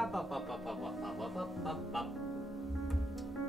Up, up, up, up, up, up, up, up, up, up, up.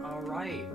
All right.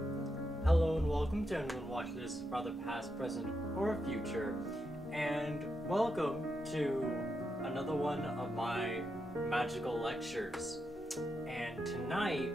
Hello and welcome to anyone watching this, rather past, present, or future, and welcome to another one of my magical lectures. And tonight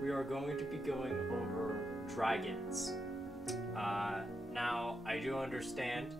we are going to be going over dragons. Uh, now I do understand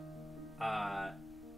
uh,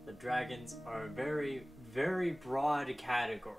the dragons are a very, very broad category.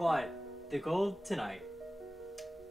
But the goal tonight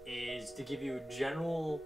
is to give you a general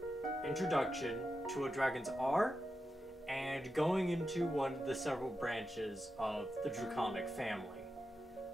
introduction to what dragons are and going into one of the several branches of the draconic family.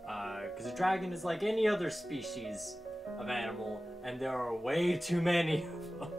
Uh, because a dragon is like any other species of animal, and there are way too many of them.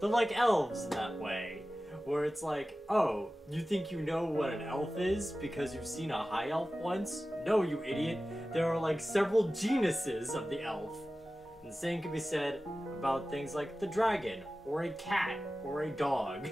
They're like elves in that way, where it's like, oh, you think you know what an elf is because you've seen a high elf once? No, you idiot. There are like several genuses of the elf. And the same can be said about things like the dragon, or a cat, or a dog.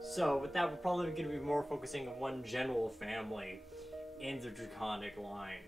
So, with that, we're probably going to be more focusing on one general family in the draconic line.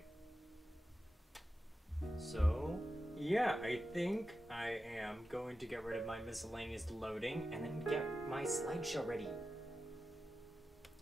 So, yeah, I think I am going to get rid of my miscellaneous loading and then get my slideshow ready.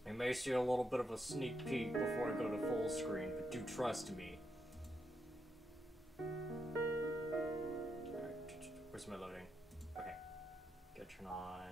I may see a little bit of a sneak peek before I go to full screen, but do trust me. Where's my loading? Okay, gotta turn on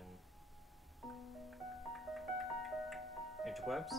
interwebs.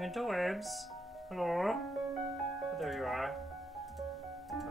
Interwebs. Hello. There you are.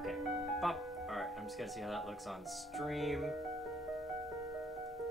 Okay. Alright, I'm just gonna see how that looks on stream.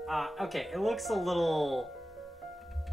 Uh, okay, it looks a little...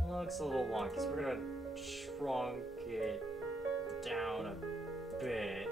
Looks a little wonky, so we're gonna shrunk it down a bit.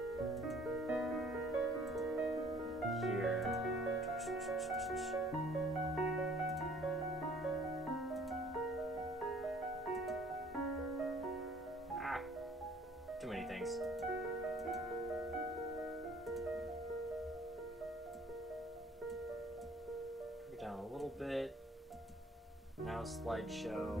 Slideshow.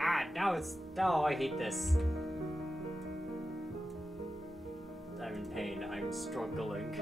Ah, now it's. Oh, I hate this. I'm in pain. I'm struggling.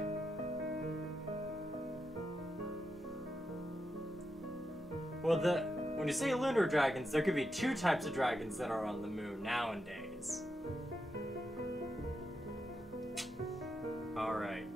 Well, the when you say lunar dragons, there could be two types of dragons that are on the moon nowadays. All right,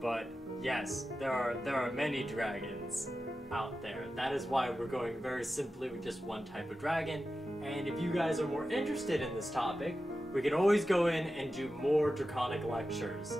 but yes, there are there are many dragons out there. That is why we're going very simply with just one type of dragon. And if you guys are more interested in this topic, we can always go in and do more draconic lectures.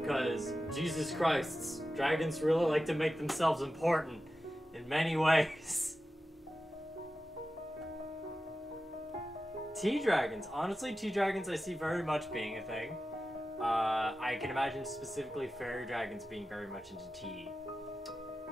Because Jesus Christ, dragons really like to make themselves important in many ways. Tea dragons. Honestly, tea dragons I see very much being a thing. Uh, I can imagine specifically fairy dragons being very much into tea.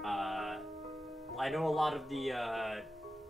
Uh, I know a lot of the uh,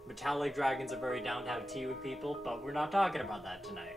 metallic dragons are very down to have tea with people, but we're not talking about that tonight.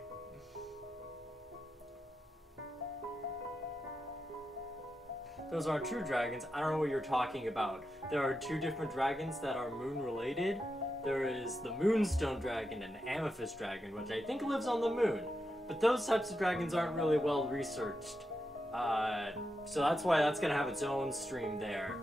Those aren't true dragons. I don't know what you're talking about. There are two different dragons that are moon related. There is the Moonstone Dragon and the Amethyst Dragon, which I think lives on the moon. But those types of dragons aren't really well researched. Uh, so that's why that's gonna have its own stream there.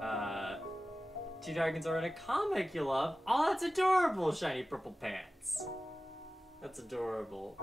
Uh, two dragons are in a comic you love. Oh, that's adorable, shiny purple pants. That's adorable.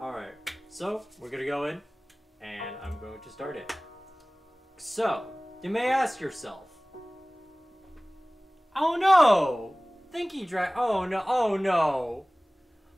Alright, so we're gonna go in, and I'm going to start it. So, you may ask yourself, Oh no! Thinky drag. Oh no! Oh no!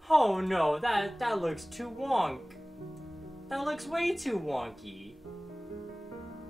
Oh no! That that looks too wonk. That looks way too wonky.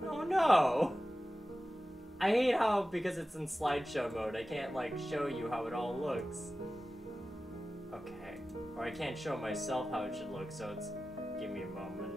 Oh no! I hate how because it's in slideshow mode, I can't like show you how it all looks. Okay, or I can't show myself how it should look. So it's give me a moment.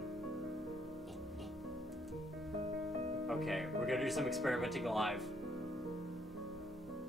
Okay, we're gonna do some experimenting live.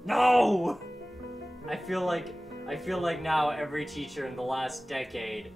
No! I feel like I feel like now every teacher in the last decade.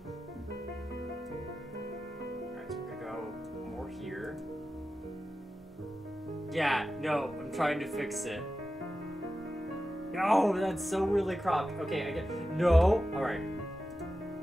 Yeah, no, I'm trying to fix it. No, that's so really cropped. Okay, I get no. All right.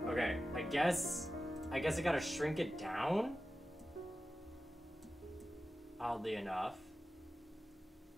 Okay, I guess I guess I gotta shrink it down. Oddly enough,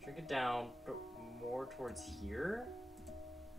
shrink it down, but more towards here.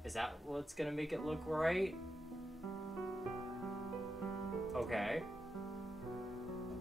Is that what's gonna make it look right? Okay.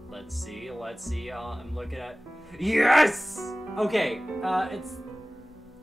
Let's see. Let's see. Uh, I'm looking at. Yes. Okay. Uh, it's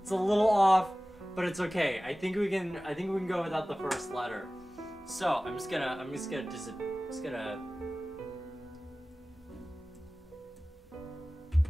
it's a little off, but it's okay. I think we can. I think we can go without the first letter. So I'm just gonna. I'm just gonna. Just, just gonna.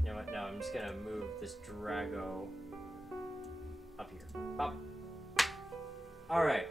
You know what? No, I'm just gonna move this Drago up here. Up. All right.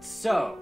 So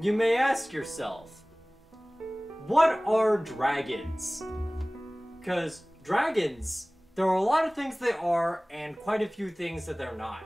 you may ask yourself, what are dragons? Because dragons, there are a lot of things they are, and quite a few things that they're not.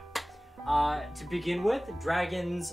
Uh, to begin with, dragons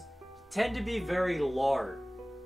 tend to be very large.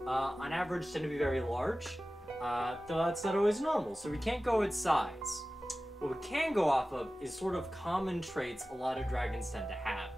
Uh, on average, tend to be very large, uh, though that's not always normal, so we can't go with size. What we can go off of is sort of common traits a lot of dragons tend to have.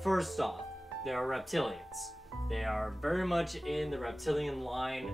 First off, they are reptilians. They are very much in the reptilian line,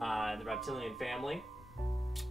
uh, the reptilian family.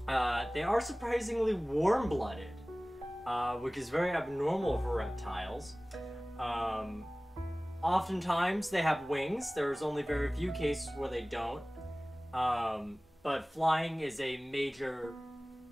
Uh, they are surprisingly warm-blooded, uh, which is very abnormal for reptiles. Um, oftentimes they have wings. There's only very few cases where they don't. Um, but flying is a major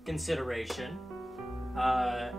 consideration. Uh,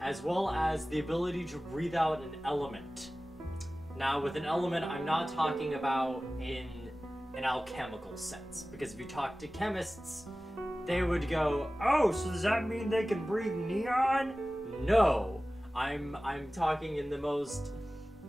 as well as the ability to breathe out an element. Now, with an element, I'm not talking about in an alchemical sense, because if you talk to chemists, they would go, "Oh, so does that mean they can breathe neon?" No, I'm I'm talking in the most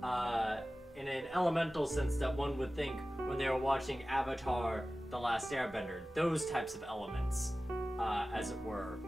uh, in an elemental sense that one would think when they were watching Avatar: The Last Airbender. Those types of elements, uh, as it were.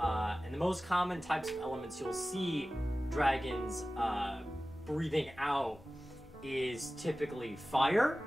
Uh, and the most common types of elements you'll see dragons uh, breathing out is typically fire,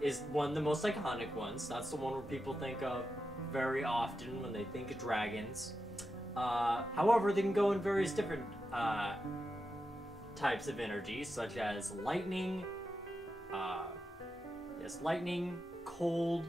is one of the most iconic ones. That's the one where people think of very often when they think of dragons. Uh, however, they can go in various different uh, types of energies, such as lightning, uh, yes, lightning, cold,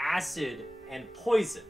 acid, and poison.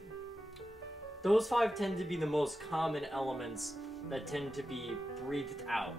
Those five tend to be the most common elements that tend to be breathed out.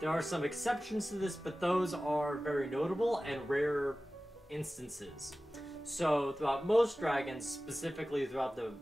There are some exceptions to this, but those are very notable and rare instances. So, throughout most dragons, specifically throughout the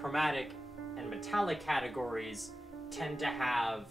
chromatic and metallic categories, tend to have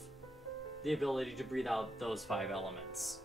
the ability to breathe out those five elements.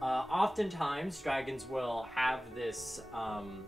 Uh, oftentimes, dragons will have this um,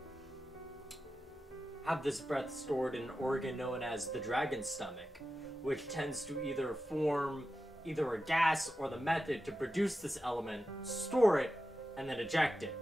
have this breath stored in an organ known as the dragon stomach, which tends to either form either a gas or the method to produce this element, store it, and then eject it.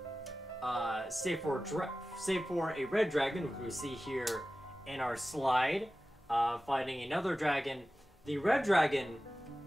Uh, save for save for a red dragon, which we see here in our slide, uh, fighting another dragon. The red dragon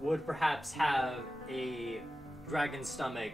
would perhaps have a dragon stomach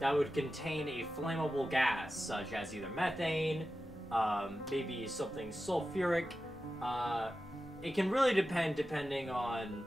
that would contain a flammable gas, such as either methane, um, maybe something sulfuric. Uh, it can really depend depending on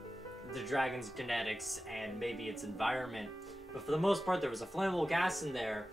the dragon's genetics and maybe its environment. But for the most part, there was a flammable gas in there,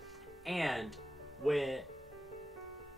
and when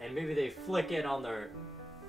and maybe they flick it on their.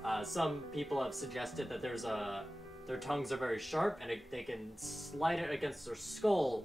Uh, some people have suggested that there's a their tongues are very sharp and it, they can slide it against their skull,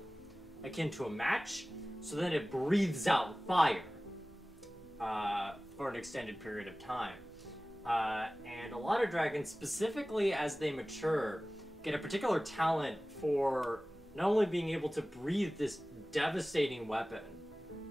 akin to a match. So then it breathes out fire uh, for an extended period of time. Uh, and a lot of dragons, specifically as they mature, get a particular talent for not only being able to breathe this devastating weapon,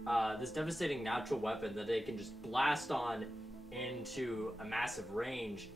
uh, this devastating natural weapon that they can just blast on into a massive range,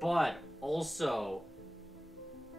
but also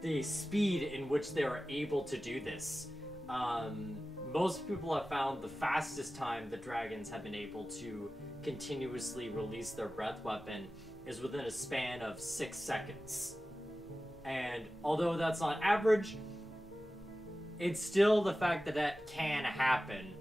the speed in which they are able to do this. Um, most people have found the fastest time the dragons have been able to continuously release their breath weapon is within a span of six seconds. And although that's not average, it's still the fact that that can happen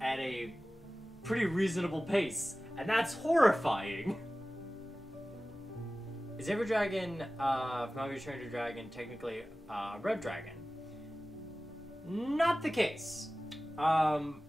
at a pretty reasonable pace. And that's horrifying. Is every dragon, uh, from How You Train Your Dragon, technically uh, a red dragon? not the case. Um,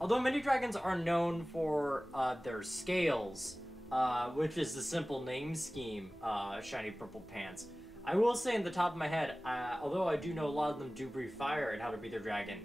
although many dragons are known for uh, their scales, uh, which is the simple name scheme, uh, Shiny Purple Pants. I will say in the top of my head, uh, although I do know a lot of them do breathe fire and how to be their dragon,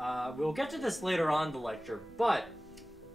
uh, we'll get to this later on in the lecture, but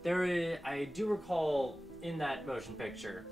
there is, I do recall in that motion picture,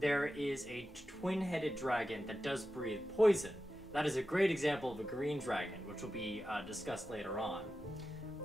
there is a twin-headed dragon that does breathe poison. That is a great example of a green dragon, which will be uh, discussed later on.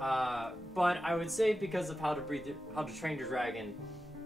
Uh, but I would say because of how to breathe, how to train your dragon,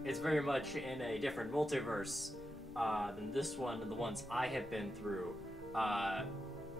it's very much in a different multiverse uh, than this one and the ones I have been through. Uh,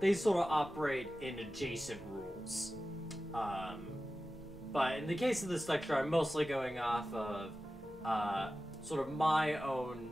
they sort of operate in adjacent rules. Um, but in the case of this lecture, I'm mostly going off of uh, sort of my own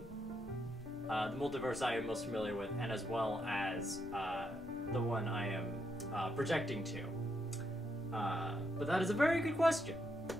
uh, the multiverse I am most familiar with, and as well as uh, the one I am uh, projecting to. Uh, but that is a very good question.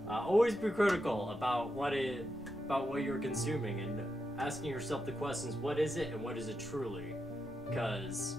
Uh, always be critical about what it, about what you're consuming, and asking yourself the questions: What is it, and what is it truly? Because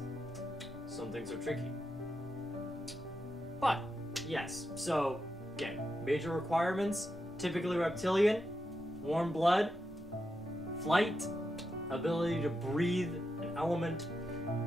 some things are tricky. But yes, so again, major requirements: typically reptilian, warm blood, flight ability to breathe an element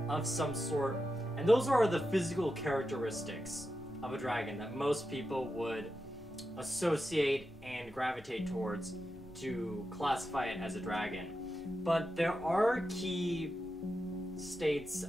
of some sort. And those are the physical characteristics of a dragon that most people would associate and gravitate towards to classify it as a dragon. But there are key states,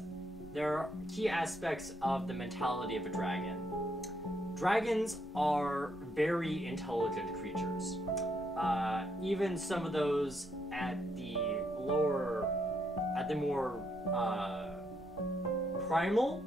there are key aspects of the mentality of a dragon. Dragons are very intelligent creatures. Uh, even some of those at the lower, at the more uh, primal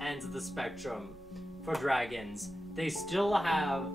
ends of the spectrum for dragons, they still have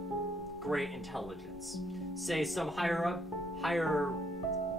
great intelligence. Say some higher up, higher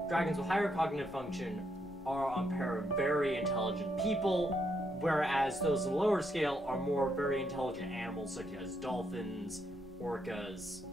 dragons with higher cognitive function are on par with very intelligent people, whereas those lower scale are more very intelligent animals such as dolphins, orcas,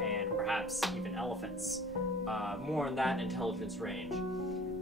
and perhaps even elephants. Uh, more in that intelligence range.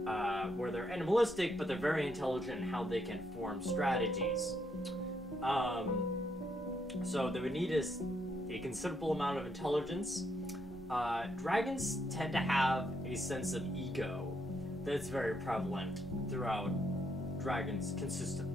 Uh, where they're animalistic, but they're very intelligent in how they can form strategies. Um, so they would need a, a considerable amount of intelligence. Uh, dragons tend to have a sense of ego that's very prevalent throughout dragons consistently.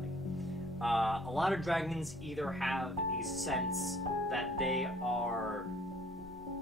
Uh, a lot of dragons either have a sense that they are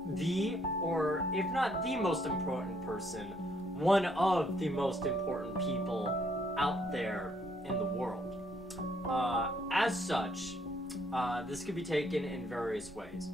the, or if not the most important person, one of the most important people out there in the world. Uh, as such, uh, this could be taken in various ways.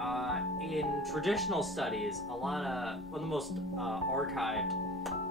Uh, in traditional studies, a lot of one of the most uh, archived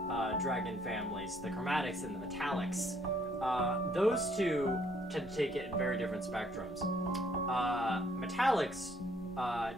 uh, dragon families, the chromatics and the metallics, uh, those two tend to take it in very different spectrums. metallics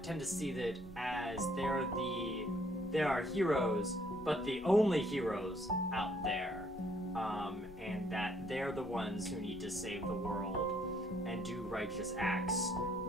tend to see that as they're the they are heroes but the only heroes out there, um, and that they're the ones who need to save the world and do righteous acts,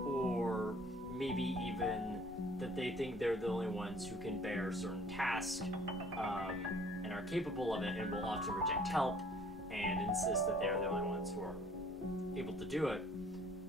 or maybe even that they think they're the only ones who can bear certain tasks um, and are capable of it and will often reject help and insist that they're the only ones who are able to do it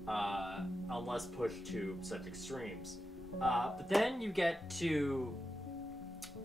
uh, unless pushed to such extremes. Uh, but then you get to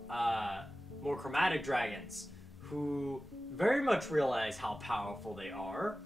uh, more chromatic dragons who very much realize how powerful they are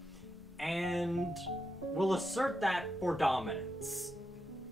and will assert that for dominance.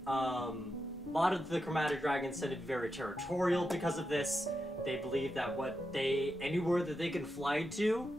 Um, a lot of the chromatic dragons tend to be very territorial because of this. They believe that what they anywhere that they can fly to,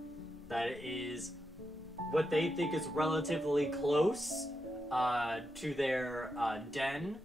that is what they think is relatively close uh, to their uh, den,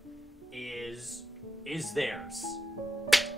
is is theirs.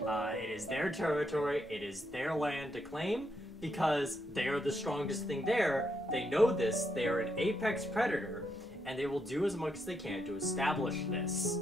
Uh, it is their territory, it is their land to claim because they are the strongest thing there. They know this, they are an apex predator, and they will do as much as they can to establish this.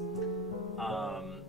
Um,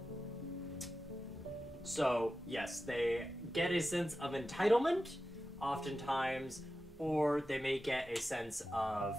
so, yes, they get a sense of entitlement, oftentimes, or they may get a sense of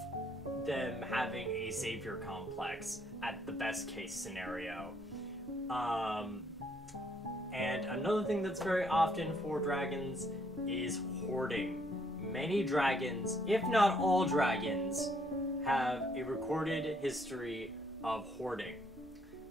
them having a savior complex at the best case scenario. Um, and another thing that's very often for dragons is hoarding. Many dragons, if not all dragons, have a recorded history of hoarding.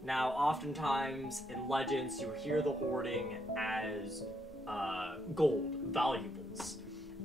Now, oftentimes in legends, you hear the hoarding as uh, gold, valuables.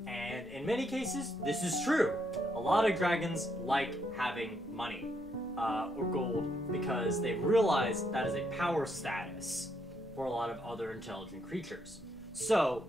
And in many cases, this is true. A lot of dragons like having money uh, or gold because they realize that is a power status for a lot of other intelligent creatures. So,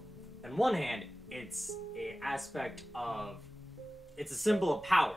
on one hand, it's an aspect of it's a symbol of power,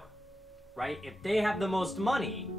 right? If they have the most money,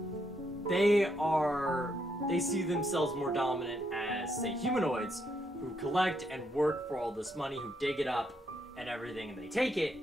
they are they see themselves more dominant as say humanoids who collect and work for all this money, who dig it up and everything, and they take it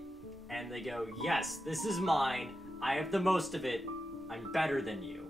and they go, "Yes, this is mine. I have the most of it. I'm better than you."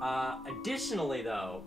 Uh, additionally, though,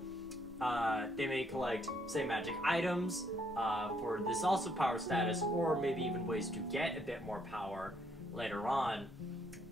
uh, they may collect, say, magic items uh, for this also power status, or maybe even ways to get a bit more power later on.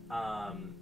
Um,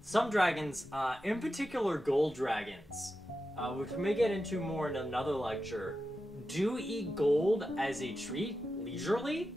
some dragons, uh, in particular gold dragons, uh, which we may get into more in another lecture, do eat gold as a treat leisurely.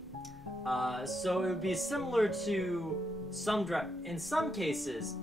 Uh, so it would be similar to some dra- in some cases,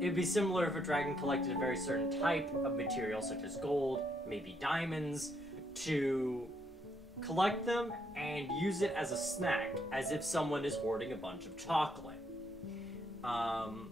it would be similar if a dragon collected a very certain type of material, such as gold, maybe diamonds, to collect them and use it as a snack, as if someone is hoarding a bunch of chocolate. Um,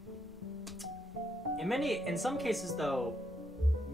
in many, in some cases, though,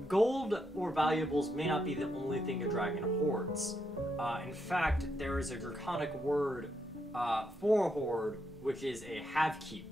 gold or valuables may not be the only thing a dragon hoards. Uh, in fact, there is a draconic word uh, for a hoard, which is a have keep,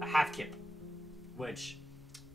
a have kip, which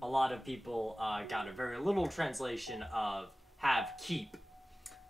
a lot of people uh, got a very little translation of have keep.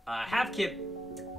Uh, have kip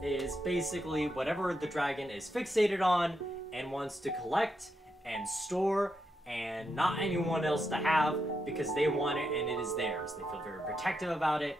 is basically whatever the dragon is fixated on and wants to collect and store and not anyone else to have because they want it and it is theirs. They feel very protective about it,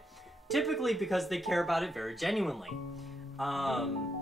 typically because they care about it very genuinely. Um,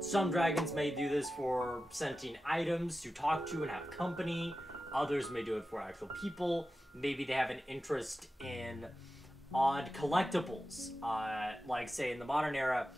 some dragons may do this for sentient items to talk to and have company. Others may do it for actual people. Maybe they have an interest in odd collectibles. Uh, like, say, in the modern era,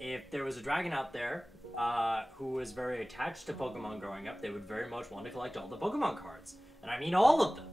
if there was a dragon out there uh, who was very attached to Pokemon growing up, they would very much want to collect all the Pokemon cards. And I mean all of them.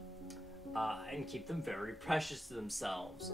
Uh, and keep them very precious to themselves.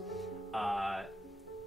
Uh,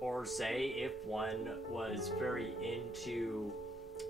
or say if one was very into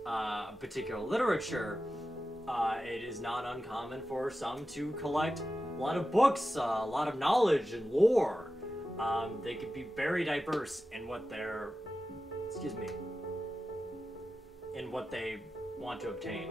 uh, particular literature, uh, it is not uncommon for some to collect a lot of books, uh, a lot of knowledge and lore. Um, they could be very diverse in what they're, excuse me, in what they want to obtain.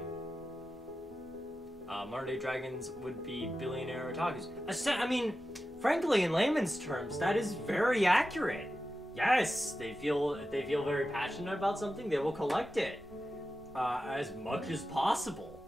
Uh, modern day dragons would be billionaire otakus. I mean, frankly, in layman's terms, that is very accurate. Yes, they feel they feel very passionate about something. They will collect it uh, as much as possible,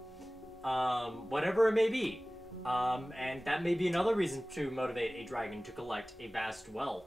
um, whatever it may be. Um, and that may be another reason to motivate a dragon to collect a vast wealth,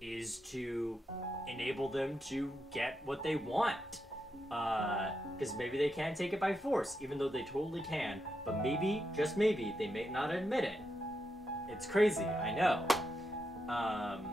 is to enable them to get what they want. Because uh, maybe they can't take it by force, even though they totally can. But maybe, just maybe, they may not admit it. It's crazy, I know. Um,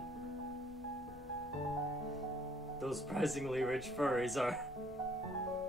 those surprisingly rich furries are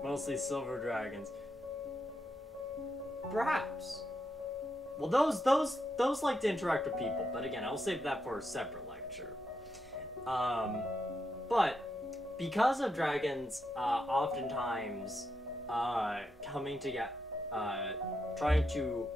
mostly silver dragons. Perhaps. Well, those those those like to interact with people, but again, I'll save that for a separate lecture. Um, but because of dragons uh, oftentimes uh, coming to get, uh, trying to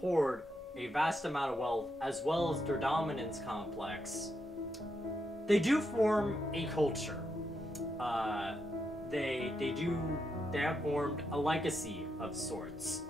hoard a vast amount of wealth as well as their dominance complex, they do form a culture. Uh, they they do they have formed a legacy of sorts,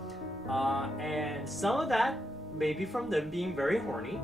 uh, and some of that may be from them being very horny.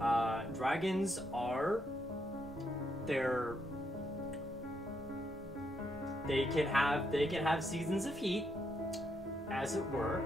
Uh, dragons are they're they can have they can have seasons of heat, as it were,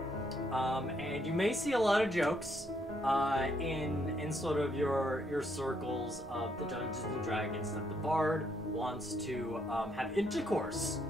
um, and you may see a lot of jokes uh, in in sort of your your circles of the Dungeons and Dragons that the bard wants to um, have intercourse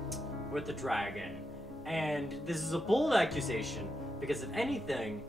with the dragon, and this is a bold accusation because if anything,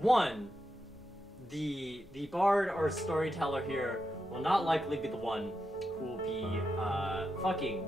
one, the the bard or storyteller here will not likely be the one who will be uh, fucking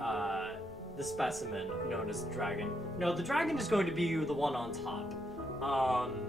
uh, the specimen known as the dragon. No, the dragon is going to be the one on top. Um,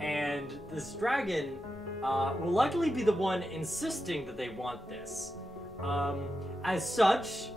and this dragon uh, will likely be the one insisting that they want this. Um, as such,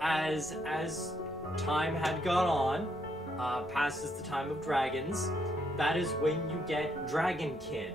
as as time had gone on, uh, past is the time of dragons, that is when you get dragonkin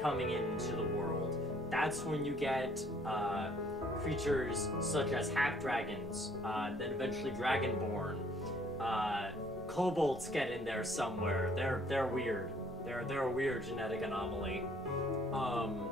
coming into the world. That's when you get uh, creatures such as half dragons, uh, then eventually dragonborn. Uh, kobolds get in there somewhere. They're they're weird. They're they're a weird genetic anomaly. Um,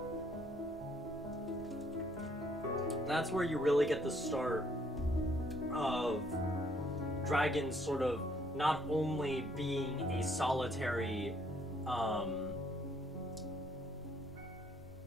that's where you really get the start of dragons sort of not only being a solitary um,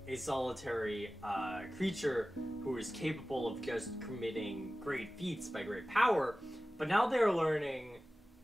a solitary uh, creature who is capable of just committing great feats by great power, but now they're learning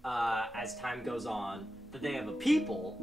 uh, as time goes on that they have a people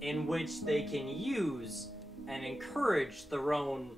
in which they can use and encourage their own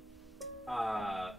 uh,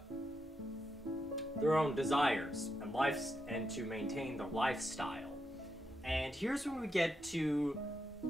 their own desires and life and to maintain their lifestyle. And here's where we get to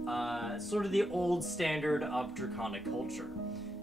uh, sort of the old standard of draconic culture.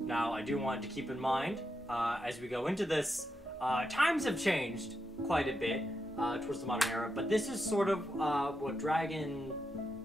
Now, I do want to keep in mind uh, as we go into this, uh, times have changed quite a bit uh, towards the modern era, but this is sort of uh, what dragon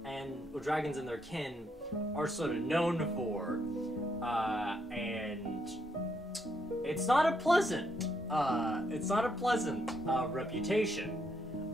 and what dragons and their kin are sort of known for, uh, and it's not a pleasant, uh, it's not a pleasant uh, reputation.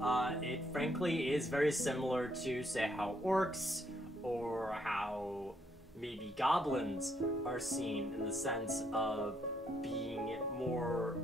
Uh, it frankly is very similar to, say, how orcs or how maybe goblins are seen in the sense of being more,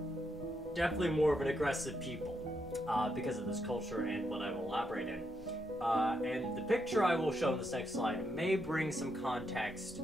definitely more of an aggressive people uh, because of this culture and what I will elaborate in. Uh, and the picture I will show in this next slide may bring some context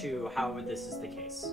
to how this is the case.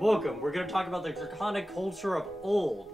Welcome, we're going to talk about the draconic culture of old,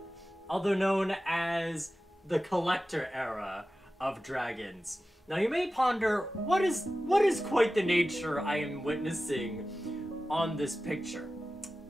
other known as the collector era of dragons. Now you may ponder, what is what is quite the nature I am witnessing on this picture?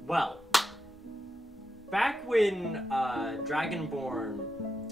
Well, back when uh, Dragonborn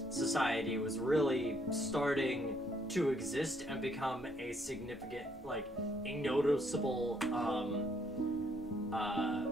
society was really starting to exist and become a significant, like, a noticeable um, uh,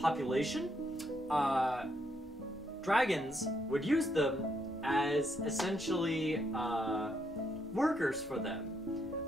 population, uh, dragons would use them as essentially uh, workers for them.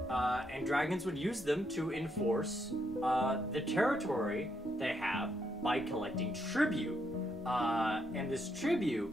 Uh, and dragons would use them to enforce uh, the territory they have by collecting tribute. Uh, and this tribute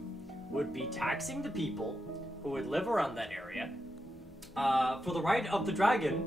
would be taxing the people who would live around that area uh, for the right of the dragon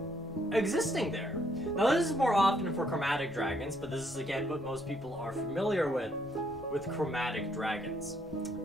existing there. Now, this is more often for chromatic dragons, but this is again what most people are familiar with with chromatic dragons.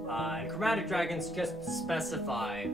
Uh, and chromatic dragons just specify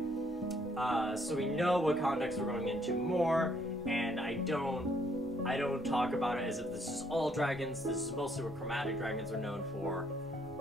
uh, so we know what context we're going into more, and I don't, I don't talk about it as if this is all dragons. This is mostly what chromatic dragons are known for.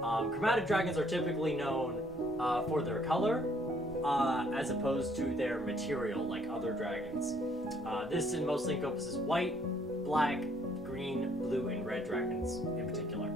Um, chromatic dragons are typically known uh, for their color, uh, as opposed to their material, like other dragons. Uh, this in mostly encompasses white, black, green, blue, and red dragons in particular.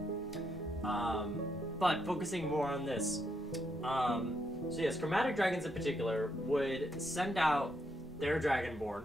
Um, but focusing more on this, um, so yes, chromatic dragons in particular would send out their dragonborn,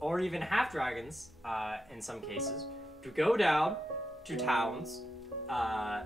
or even half dragons uh, in some cases, to go down to towns uh,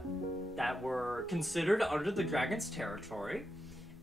that were considered under the dragon's territory,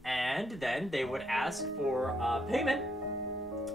and then they would ask for uh, payment,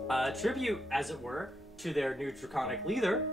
uh, tribute, as it were, to their new draconic leader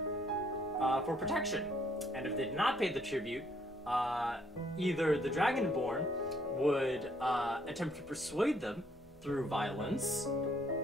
uh, for protection. And if they did not pay the tribute, uh, either the dragonborn would attempt to persuade them through violence,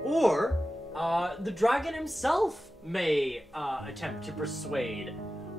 or the dragon himself may attempt to persuade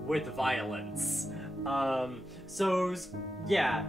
with violence. Um, so, yeah,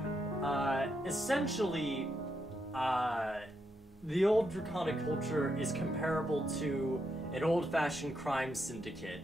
essentially, uh, the old draconic culture is comparable to an old-fashioned crime syndicate.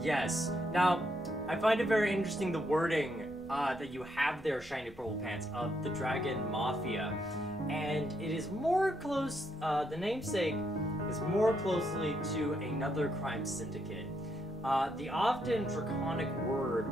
Yes. Now, I find it very interesting the wording uh, that you have there, Shiny Purple Pants, of the Dragon Mafia. And it is more close, uh, the namesake is more closely to another crime syndicate. Uh, the often draconic word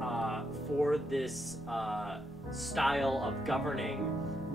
uh, for this uh, style of governing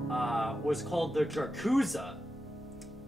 uh, was called the Drakuza.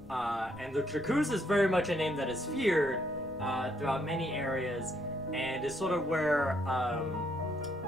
Uh, and the Drakuza is very much a name that is feared uh, throughout many areas and is sort of where um,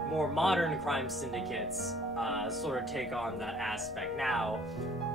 more modern crime syndicates uh, sort of take on that aspect now.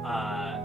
Uh,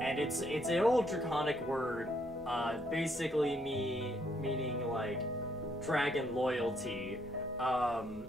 and it's it's an old draconic word, uh, basically me meaning like dragon loyalty. Um,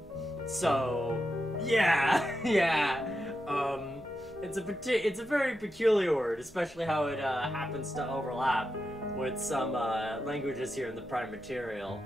so yeah, yeah. Um, it's a it's a very peculiar word, especially how it uh, happens to overlap with some uh, languages here in the prime material.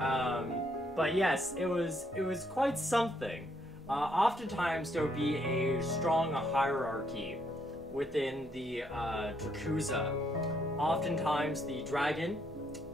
Um, but yes, it was it was quite something. Uh, oftentimes there would be a strong hierarchy within the uh. Oftentimes the dragon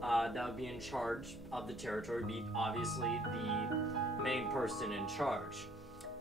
uh, that would be in charge of the territory would be obviously the main person in charge.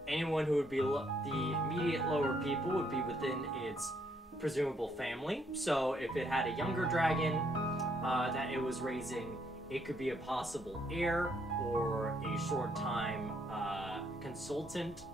Anyone who would be the immediate lower people would be within its presumable family. So if it had a younger dragon uh, that it was raising, it could be a possible heir or a short time uh, consultant,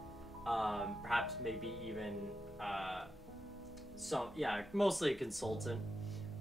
um, perhaps maybe even uh, some, yeah, mostly a consultant.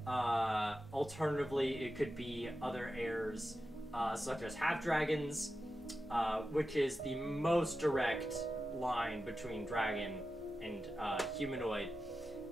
Uh, alternatively, it could be other heirs, uh, such as half dragons, uh, which is the most direct line between dragon and uh, humanoid.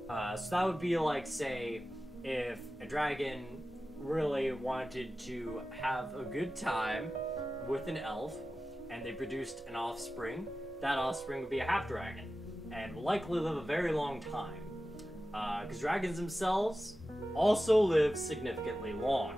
Uh, so that would be like, say, if a dragon really wanted to have a good time with an elf and they produced an offspring, that offspring would be a half dragon and will likely live a very long time. Because dragons themselves also live significantly long.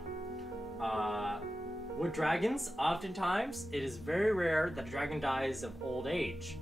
With dragons, oftentimes it is very rare that a dragon dies of old age.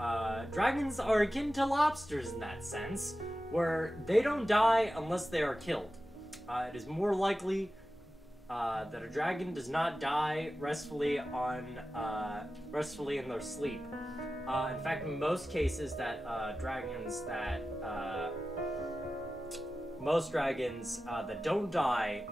Uh, dragons are akin to lobsters in that sense, where they don't die unless they are killed. Uh, it is more likely uh, that a dragon does not die restfully on uh, restfully in their sleep. Uh, in fact, in most cases, that uh, dragons that most dragons that don't die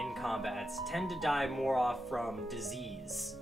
in combats tend to die more off from disease,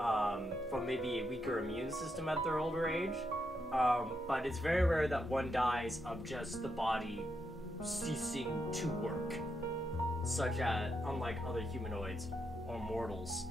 um, from maybe a weaker immune system at their older age. Um, but it's very rare that one dies of just the body ceasing to work, such as unlike other humanoids or mortals.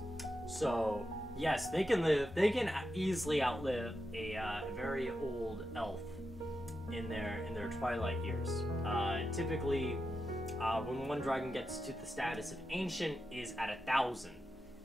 So yes, they can live. They can easily outlive a, uh, very old elf in their in their twilight years. Uh, typically, uh, when one dragon gets to the status of ancient, is at a thousand,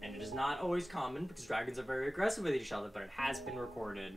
and it is not always common because dragons are very aggressive with each other. But it has been recorded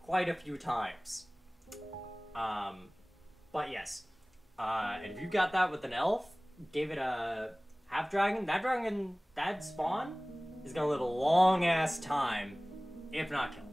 quite a few times. Um, but yes, uh, and if you got that with an elf, gave it a half dragon, that dragon, that spawn is gonna live a long ass time, if not killed.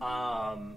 Um,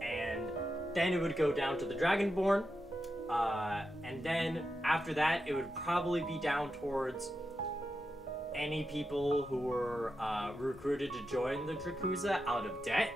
and then it would go down to the Dragonborn, uh, and then after that, it would probably be down towards any people who were uh, recruited to join the Drakuza out of debt.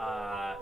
Uh,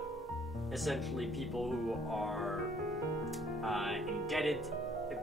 essentially, people who are uh, indebted,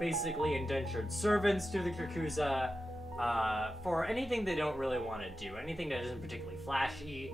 basically indentured servants to the Drakuza uh, for anything they don't really want to do, anything that isn't particularly flashy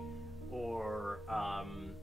or um,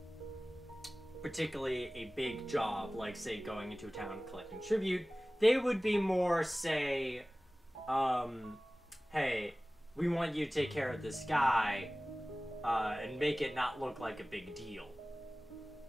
particularly a big job, like say going into a town collecting tribute. They would be more say, um, hey, we want you to take care of this guy uh, and make it not look like a big deal.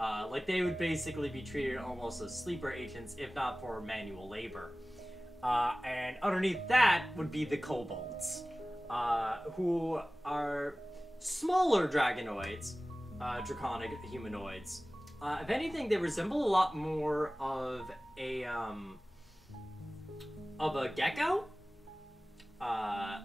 Uh, like they would basically be treated almost as sleeper agents, if not for manual labor. Uh, and underneath that would be the kobolds, uh, who are smaller dragonoids, uh, draconic humanoids. Uh, if anything, they resemble a lot more of a um, of a gecko. Uh,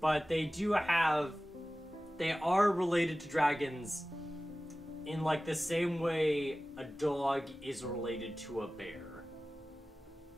but they do have, they are related to dragons in like the same way a dog is related to a bear.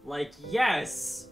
Like, yes,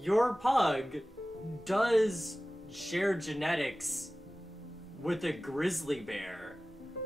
your pug does share genetics with a grizzly bear,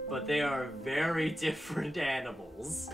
but they are very different animals.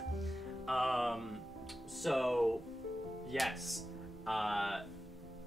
Um, so, yes. Uh,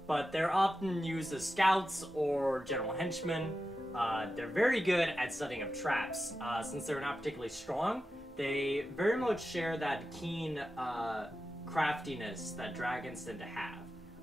but they're often used as scouts or general henchmen. Uh, they're very good at setting up traps. Uh, since they're not particularly strong, they very much share that keen uh, craftiness that dragons tend to have,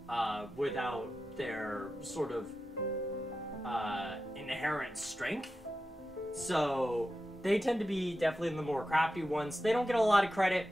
uh, without their sort of uh, inherent strength. So they tend to be definitely the more crafty ones. They don't get a lot of credit,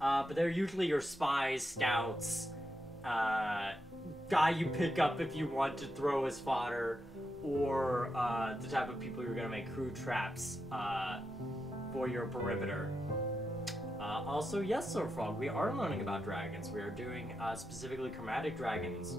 uh, but they're usually your spies, scouts, uh, guy you pick up if you want to throw as fodder, or uh, the type of people you're gonna make crew traps uh, for your perimeter. Uh, also, yes, Sir Frog, we are learning about dragons. We are doing uh, specifically chromatic dragons.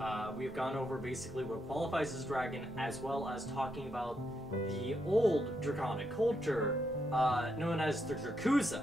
Uh, we've gone over basically what qualifies as dragon, as well as talking about the old draconic culture uh, known as the Drakuza,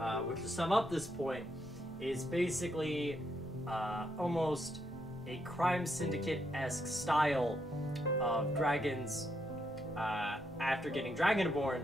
uh, which to sum up this point is basically uh, almost a crime syndicate-esque style of dragons uh, after getting Dragonborn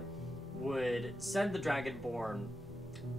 would send the Dragonborn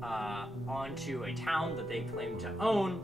uh, onto a town that they claim to own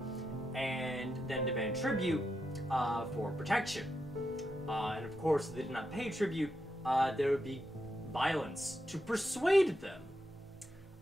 and then demand tribute uh, for protection. Uh, and of course, if they did not pay tribute, uh, there would be violence to persuade them.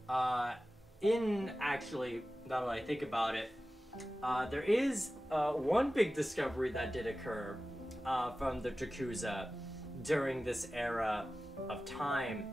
Uh, in actually, now that I think about it, uh, there is uh, one big discovery that did occur from the Drakuza during this era of time.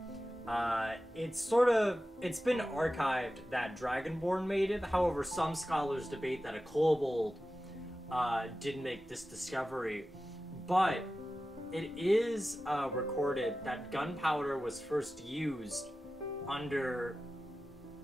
Uh, it's sort of it's been archived that Dragonborn made it. However, some scholars debate that a kobold uh, did make this discovery, but it is uh, recorded that gunpowder was first used under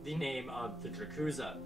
the name of the Drakuza.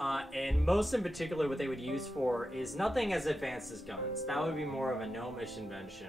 Uh, and most in particular, what they would use for is nothing as advanced as guns. That would be more of a gnomish invention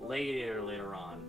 later, later on.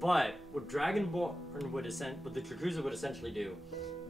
But what Dragonborn would what the Drakuza would essentially do,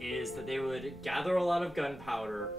is that they would gather a lot of gunpowder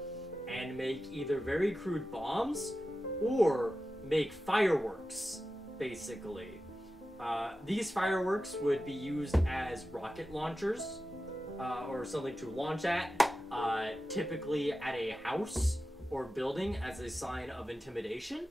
and make either very crude bombs or make fireworks, basically. Uh, these fireworks would be used as rocket launchers uh, or something to launch at, uh, typically at a house or building as a sign of intimidation,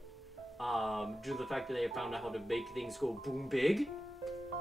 um, due to the fact that they have found out how to make things go boom big.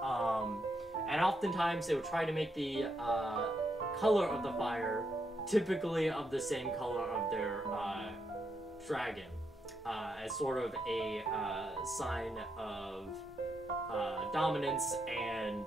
Um, and oftentimes they would try to make the uh, color of the fire typically of the same color of their uh, dragon, uh, as sort of a uh, sign of uh, dominance and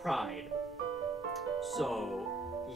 pride. So,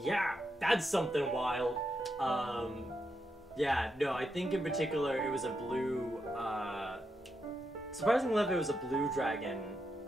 yeah, that's something wild. Um, yeah, no, I think in particular it was a blue. Uh, surprisingly enough, it was a blue dragon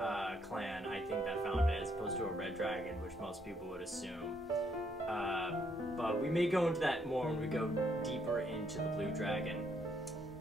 uh, clan. I think that found it as opposed to a red dragon, which most people would assume. Uh, but we may go into that more when we go deeper into the blue dragon.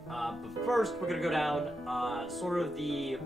Uh, but first, we're gonna go down uh, sort of the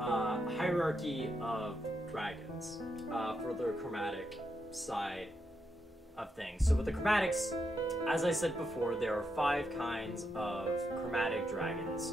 uh, hierarchy of dragons uh, for the chromatic side of things. So with the chromatics, as I said before, there are five kinds of chromatic dragons.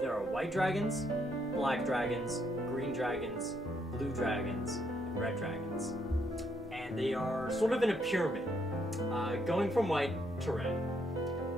There are white dragons, black dragons, green dragons, blue dragons, and red dragons. And they are sort of in a pyramid, uh, going from white to red.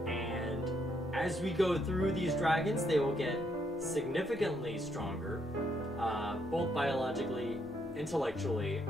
And as we go through these dragons, they will get significantly stronger, uh, both biologically, intellectually,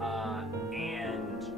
uh, and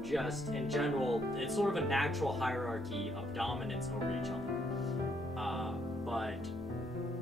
just in general, it's sort of a natural hierarchy of dominance over each other. Uh, but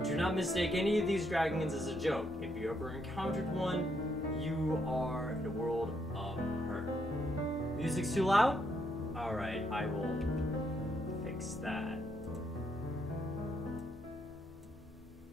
do not mistake any of these dragons as a joke. If you ever encountered one, you are in a world of hurt. Music's too loud? Alright, I will fix that.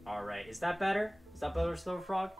Alright, is that better? Is that better, Silver Frog?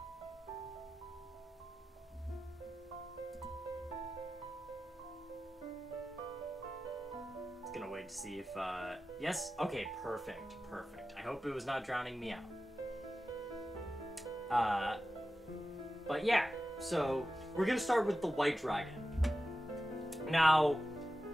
Just gonna wait to see if, uh, yes? Okay, perfect, perfect. I hope it was not drowning me out. Uh, but yeah, so we're gonna start with the white dragon. Now,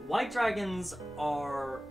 white dragons are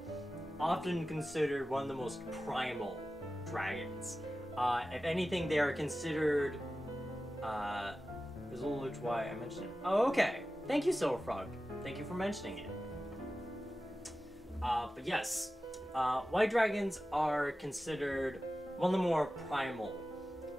often considered one of the most primal dragons. Uh, if anything, they are considered. Uh, there's a little why I mentioned it. Oh, okay. Thank you, Silver Frog. Thank you for mentioning it. Uh, but yes, uh, white dragons are considered one of the more primal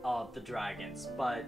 of the dragons, but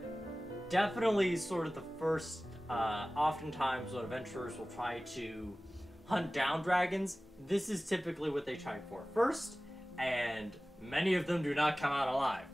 definitely sort of the first uh, oftentimes when adventurers will try to hunt down dragons, this is typically what they try for first, and many of them do not come out alive.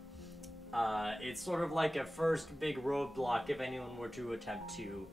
Uh, it's sort of like a first big roadblock if anyone were to attempt to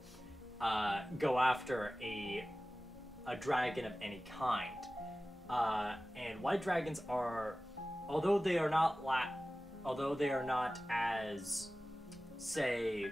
uh, go after a a dragon of any kind. Uh, and white dragons are, although they are not la- although they are not as, say,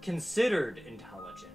considered intelligent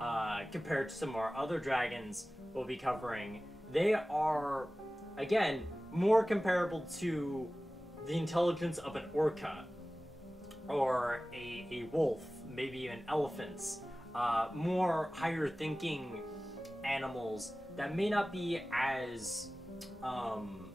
uh, compared to some of our other dragons we'll be covering, they are, again, more comparable to the intelligence of an orca or a, a wolf, maybe an elephant, uh, more higher thinking animals that may not be as um,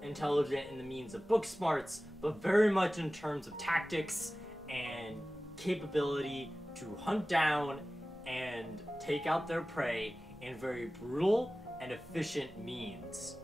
intelligent in the means of book smarts, but very much in terms of tactics and capability to hunt down and take out their prey in very brutal and efficient means.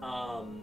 Um,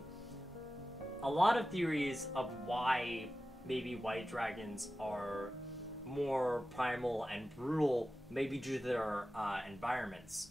a lot of theories of why maybe white dragons are more primal and brutal, maybe due to their uh, environments.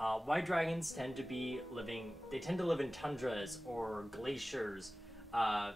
Uh, white dragons tend to be living, they tend to live in tundras or glaciers, uh,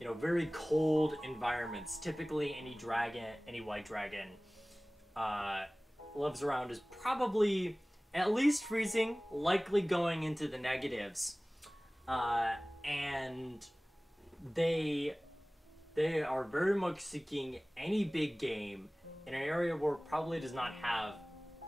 you know, very cold environments. Typically, any dragon, any white dragon, uh, lives around is probably at least freezing, likely going into the negatives. Uh, and they they are very much seeking any big game in an area where probably does not have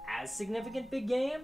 as significant big game.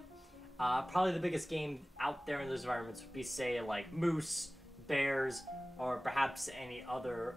Uh, probably the biggest game out there in those environments would be, say, like moose, bears, or perhaps any other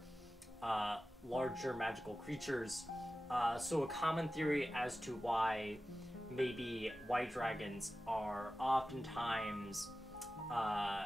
uh, larger magical creatures. Uh, so, a common theory as to why maybe white dragons are oftentimes uh,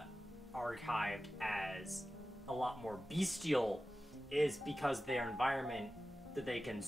archived as a lot more bestial is because their environment that they can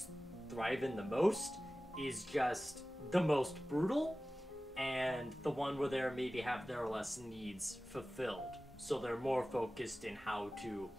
thrive in the most is just the most brutal and the one where they maybe have their less needs fulfilled. So they're more focused in how to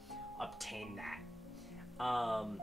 obtain that. Um,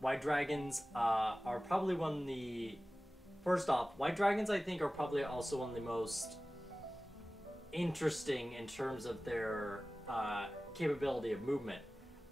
white dragons uh, are probably one of the. First off, white dragons I think are probably also one of the most interesting in terms of their uh, capability of movement.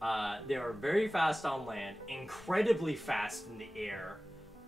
Uh, they are very fast on land, incredibly fast in the air,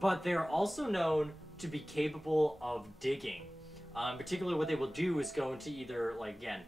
but they're also known to be capable of digging. Um, particularly, what they will do is go into either, like, again,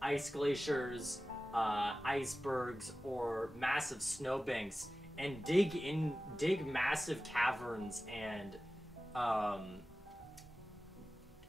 ice glaciers, uh, icebergs, or massive snowbanks and dig in, dig massive caverns and um,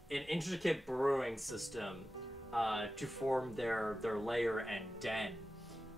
an intricate burrowing system uh, to form their their lair and den.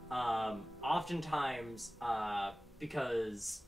Um, oftentimes, uh, because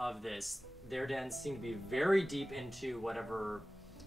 of this, their dens seem to be very deep into whatever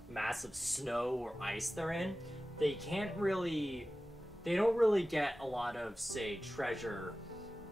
massive snow or ice they're in. They can't really, they don't really get a lot of say treasure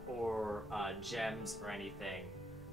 or uh, gems or anything.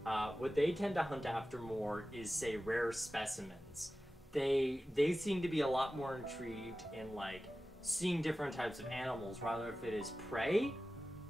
Uh, what they tend to hunt after more is say rare specimens. They they seem to be a lot more intrigued in like seeing different types of animals, rather if it is prey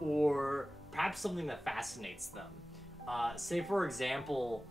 or perhaps something that fascinates them. Uh, say, for example,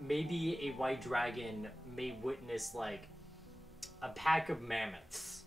maybe a white dragon may witness like a pack of mammoths,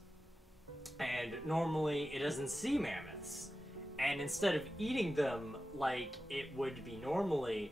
and normally it doesn't see mammoths. And instead of eating them like it would be normally,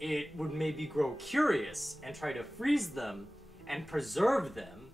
it would maybe grow curious and try to freeze them and preserve them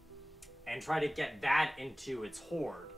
and try to get that into its hoard.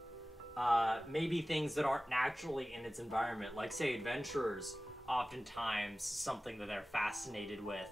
Uh, maybe things that aren't naturally in its environment, like say adventurers, oftentimes something that they're fascinated with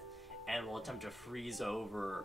and will attempt to freeze over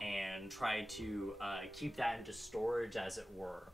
and try to uh, keep that into storage, as it were.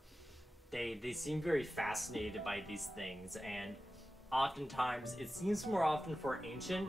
They they seem very fascinated by these things, and oftentimes it seems more often for ancient,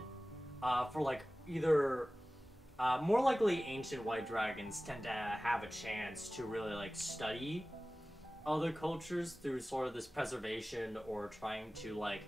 uh, for like either uh, more likely, ancient white dragons tend to have a chance to really like study other cultures through sort of this preservation or trying to like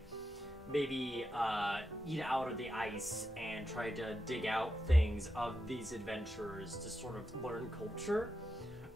maybe uh, eat out of the ice and try to dig out things of these adventurers to sort of learn culture.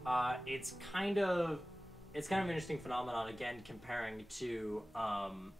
Uh, it's kind of it's kind of an interesting phenomenon again comparing to um,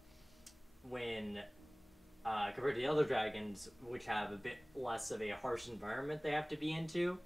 when uh, compared to the other dragons, which have a bit less of a harsh environment they have to be into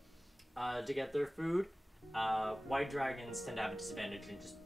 uh, to get their food. Uh, white dragons tend to have a disadvantage in just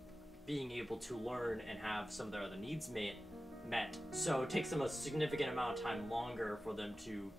being able to learn and have some of their other needs met. Met. So it takes them a significant amount of time longer for them to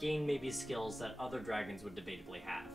gain maybe skills that other dragons would debatably have.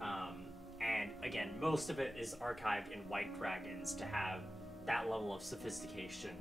Um, and again, most of it is archived in white dragons to have that level of sophistication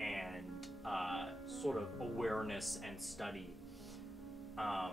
and uh, sort of awareness and study. Um,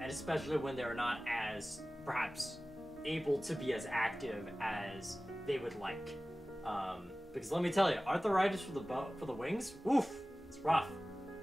and especially when they're not as perhaps able to be as active as they would like. Um, because let me tell you, arthritis for the for the wings, oof, it's rough.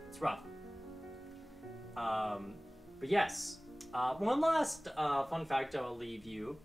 It's rough. Um, but yes, uh, one last uh, fun fact I will leave you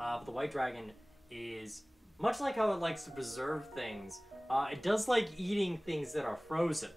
uh, the white dragon is much like how it likes to preserve things. Uh, it does like eating things that are frozen.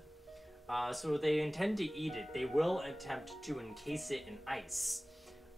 Uh, so they intend to eat it. They will attempt to encase it in ice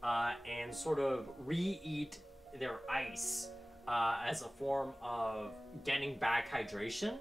uh, and sort of re-eat their ice uh, as a form of getting back hydration,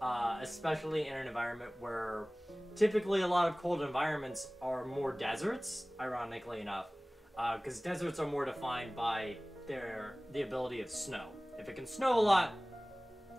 uh, especially in an environment where typically a lot of cold environments are more deserts, ironically enough, because deserts are more defined by their the ability of snow. If it can snow a lot,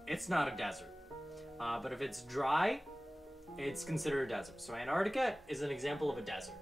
it's not a desert. Uh, but if it's dry, it's considered a desert. So Antarctica is an example of a desert.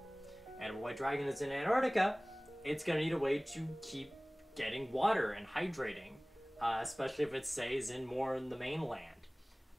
And white dragon is in Antarctica, it's gonna need a way to keep getting water and hydrating, uh, especially if it stays in more in the mainland.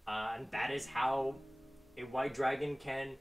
Uh, and that is how a white dragon can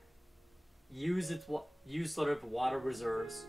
use its use sort of water reserves,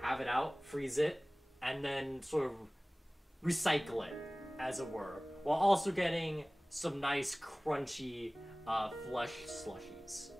have it out, freeze it, and then sort of recycle it, as it were, while also getting some nice crunchy uh, flesh slushies.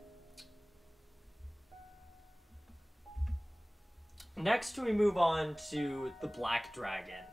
Next, we move on to the Black Dragon.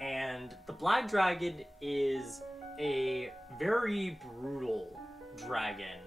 And the Black Dragon is a very brutal dragon.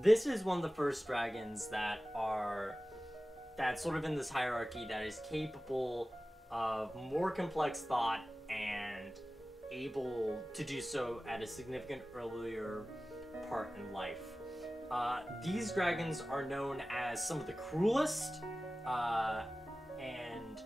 This is one of the first dragons that are that's sort of in this hierarchy that is capable of more complex thought and able to do so at a significant earlier part in life. Uh, these dragons are known as some of the cruelest uh, and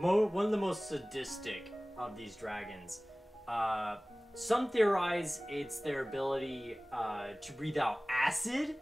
one of the most sadistic of these dragons. Uh, some theorize it's their ability uh, to breathe out acid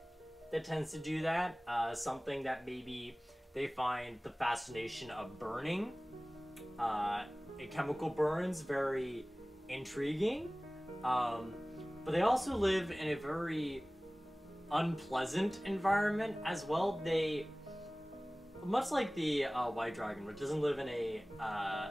that tends to do that. Uh, something that maybe they find the fascination of burning, uh, chemical burns, very intriguing. Um, but they also live in a very unpleasant environment as well. They, much like the uh, white dragon, which doesn't live in a, uh,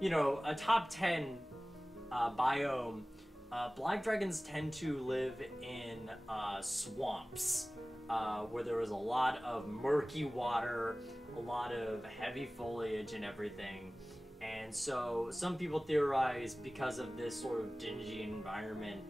you know, a top ten uh, biome. Uh, black dragons tend to live in uh, swamps uh, where there is a lot of murky water, a lot of heavy foliage, and everything. And so some people theorize because of this sort of dingy environment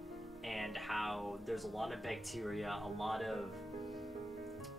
and how there's a lot of bacteria, a lot of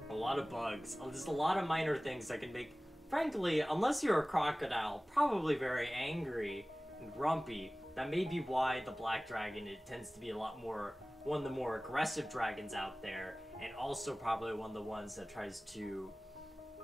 a lot of bugs. uh, There's a lot of minor things that can make, frankly, unless you're a crocodile, probably very angry and grumpy. That may be why the black dragon it tends to be a lot more one of the more aggressive dragons out there, and also probably one of the ones that tries to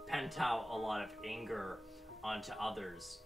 pent out a lot of anger onto others.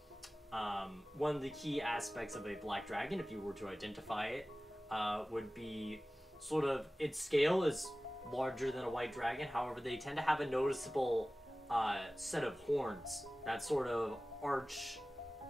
Um, one of the key aspects of a black dragon, if you were to identify it, uh, would be sort of its scale is larger than a white dragon. However, they tend to have a noticeable uh, set of horns that sort of arch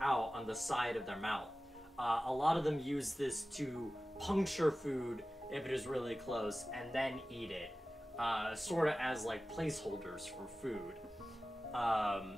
out on the side of their mouth. Uh, a lot of them use this to puncture food if it is really close and then eat it, uh, sort of as like placeholders for food. Um,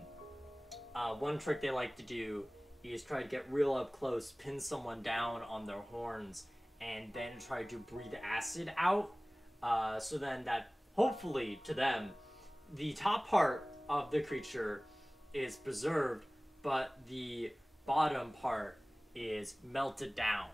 uh, one trick they like to do is try to get real up close, pin someone down on their horns, and then try to breathe acid out. Uh, so then that hopefully to them, the top part of the creature is preserved, but the bottom part is melted down.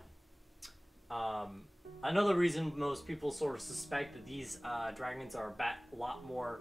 Um, another reason most people sort of suspect that these uh, dragons are a lot more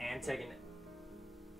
antagon-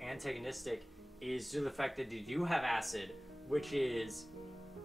antagonistic is due to the fact that they do have acid, which is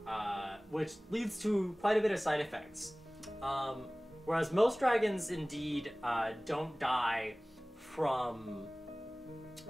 uh, which leads to quite a bit of side effects. Um, Whereas most dragons indeed uh, don't die from,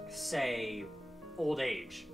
say, old age.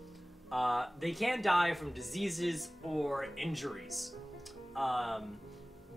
Uh, they can die from diseases or injuries. Um,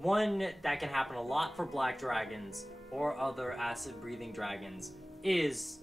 one that can happen a lot for black dragons or other acid breathing dragons is,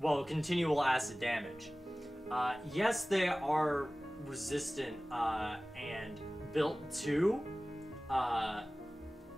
well, continual acid damage. Uh, yes, they are resistant uh, and built to uh,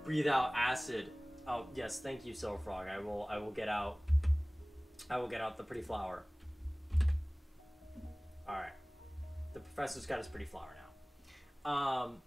breathe out acid. Oh yes, thank you, Silver Frog. I will. I will get out. I will get out the pretty flower. All right, the professor's got his pretty flower now. Um,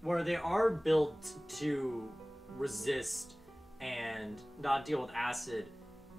where they are built to resist and not deal with acid.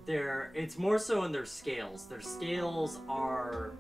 They're, it's more so in their scales. Their scales are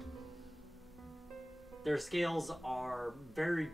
their scales are very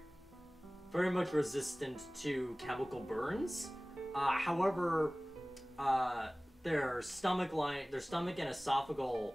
very much resistant to chemical burns. Uh, however, uh, their stomach line, their stomach and esophageal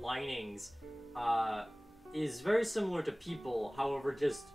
linings, uh, is very similar to people. However, just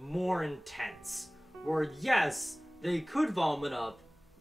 more intense. Where yes, they could vomit up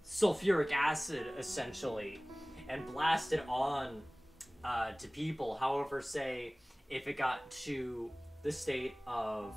sulfuric acid essentially and blast it on uh, to people. However, say if it got to the state of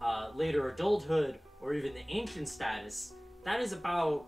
uh, later adulthood or even the ancient status, that is about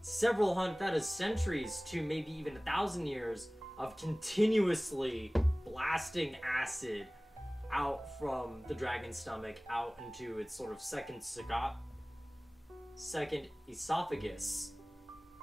several hundred, that is centuries to maybe even a thousand years of continuously blasting acid out from the dragon's stomach out into its sort of second second esophagus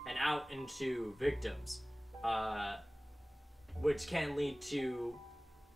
and out into victims, uh, which can lead to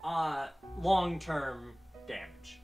uh, long-term damage.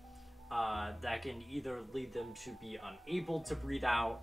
Uh, that can either lead them to be unable to breathe out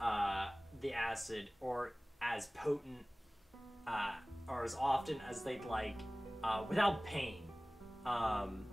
uh, the acid or as potent uh, or as often as they'd like uh, without pain. Um,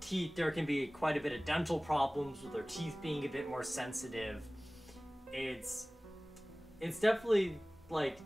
teeth, there can be quite a bit of dental problems with their teeth being a bit more sensitive. It's it's definitely like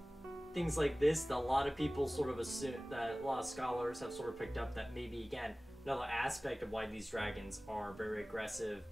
things like this that a lot of people sort of assume that a lot of scholars have sort of picked up that maybe again another aspect of why these dragons are very aggressive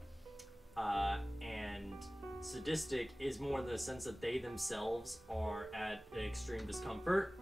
uh, and sadistic is more in the sense that they themselves are at extreme discomfort.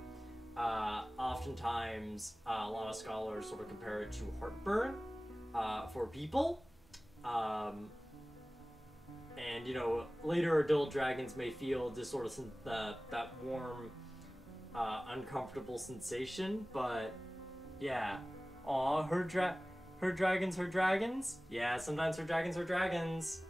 Uh, oftentimes, uh, a lot of scholars sort of compare it to heartburn uh, for people. Um, and you know, later adult dragons may feel this sort of that that warm, uh, uncomfortable sensation, but yeah, Aw, her dra- her dragons, her dragons? Yeah, sometimes her dragons, her dragons.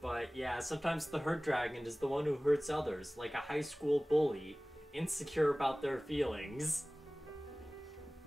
But yeah, sometimes the hurt dragon is the one who hurts others, like a high school bully, insecure about their feelings.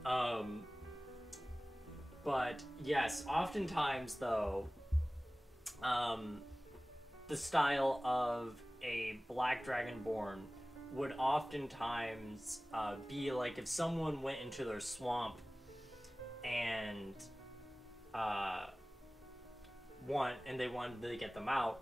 Um, but yes, oftentimes though, um, the style of a black dragonborn would oftentimes uh, be like if someone went into their swamp and uh, want and they wanted to get them out.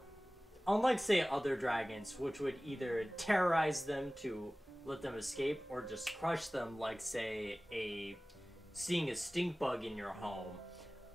Unlike say other dragons, which would either terrorize them to let them escape or just crush them, like say a seeing a stink bug in your home,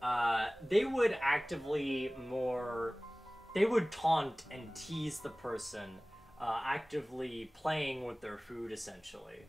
uh, they would actively more they would taunt and tease the person uh, actively playing with their food essentially.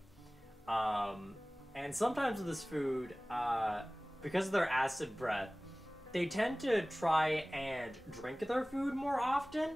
Um, and sometimes with this food, uh, because of their acid breath, they tend to try and drink their food more often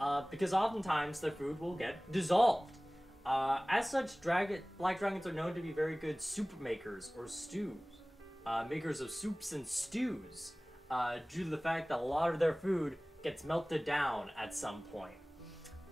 uh, because oftentimes their food will get dissolved. Uh, as such, dragon, black dragons are known to be very good soup makers or stews, uh, makers of soups and stews, uh, due to the fact that a lot of their food gets melted down at some point.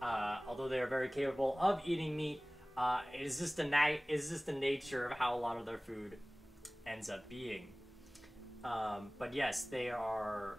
Uh, although they are very capable of eating meat, uh, it is just the na- is just the nature of how a lot of their food ends up being. Um, but yes, they are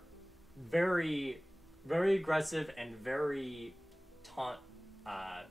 very, very aggressive and very taunt. Uh,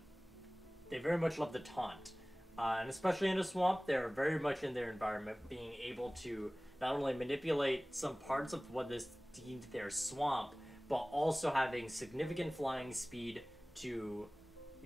they very much love the taunt, uh, and especially in a swamp, they're very much in their environment, being able to not only manipulate some parts of what is deemed their swamp, but also having significant flying speed to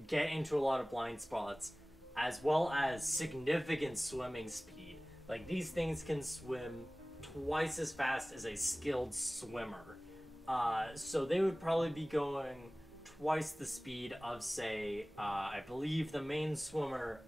get into a lot of blind spots, as well as significant swimming speed. Like these things can swim twice as fast as a skilled swimmer. Uh, so they would probably be going twice the speed of, say, uh, I believe the main swimmer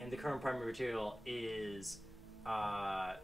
in the current primary material is uh,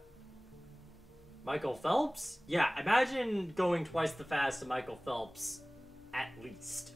Michael Phelps. Yeah, imagine going twice the fast of Michael Phelps, at least.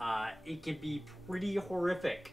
Uh, it can be pretty horrific,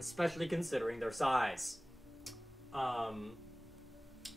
especially considering their size. Um,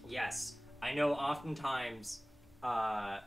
yes, I know oftentimes uh,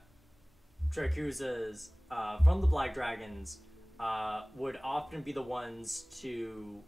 Drakuzas uh, from the Black Dragons uh, would often be the ones to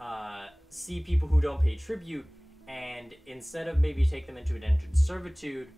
uh, see people who don't pay tribute and instead of maybe take them into indentured servitude,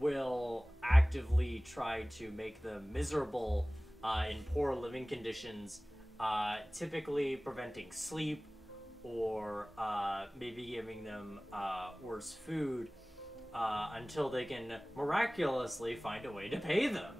will actively try to make them miserable uh, in poor living conditions, uh, typically preventing sleep or uh, maybe giving them uh, worse food uh, until they can miraculously find a way to pay them.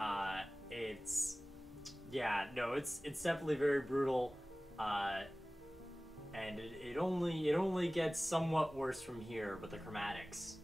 Uh, it's yeah, no, it's it's definitely very brutal and it, it only it only gets somewhat worse from here with the chromatics.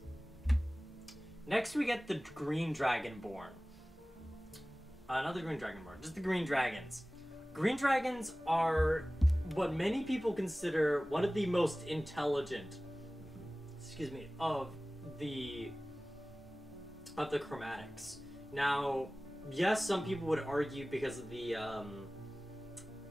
Next, we get the Green Dragonborn. Another Green dragon Dragonborn, just the Green Dragons. Green Dragons are what many people consider one of the most intelligent, excuse me, of the of the chromatics. Now, yes, some people would argue because of the um,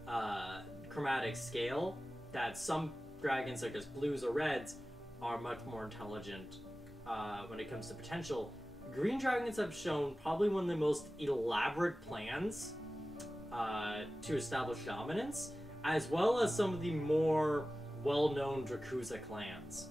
uh, chromatic scale that some dragons, like as blues or reds, are much more intelligent uh, when it comes to potential. Green dragons have shown probably one of the most elaborate plans uh, to establish dominance, as well as some of the more well-known Drakuza clans.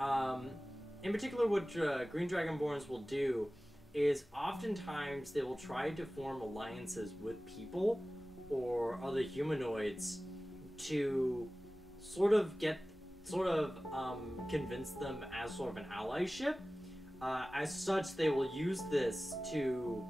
Um, in particular, what uh, Green Dragonborns will do is oftentimes they will try to form alliances with people or other humanoids to sort of get sort of um, convince them as sort of an allyship. Uh, as such, they will use this to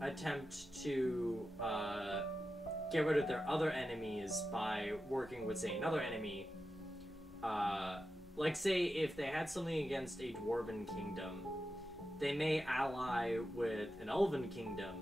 attempt to uh, get rid of their other enemies by working with, say, another enemy. Uh, like, say, if they had something against a dwarven kingdom, they may ally with an elven kingdom,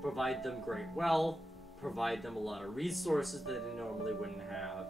provide them great wealth, provide them a lot of resources that they normally wouldn't have,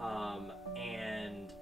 um, and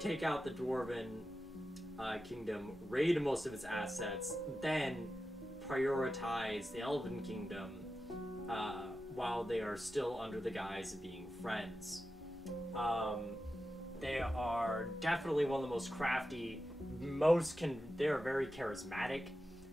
take out the dwarven uh, kingdom, raid most of its assets, then prioritize the elven kingdom uh, while they are still under the guise of being friends. Um, they are definitely one of the most crafty, most can. They are very charismatic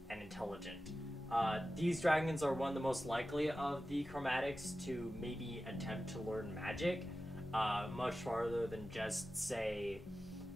and intelligent. Uh, these dragons are one of the most likely of the chromatics to maybe attempt to learn magic uh, much farther than just, say,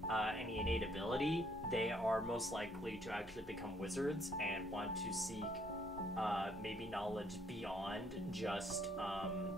uh, any innate ability, they are most likely to actually become wizards and want to seek uh, maybe knowledge beyond just um,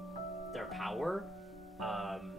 their power. Um,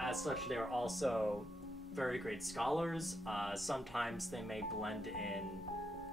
as such, they're also very great scholars. Uh, sometimes they may blend in.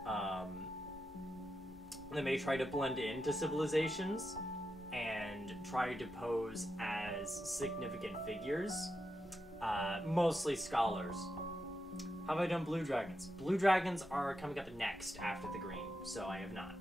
Um, they may try to blend into civilizations and try to pose as significant figures, uh, mostly scholars. Have I done blue dragons? Blue dragons are coming up next after the green, so I have not.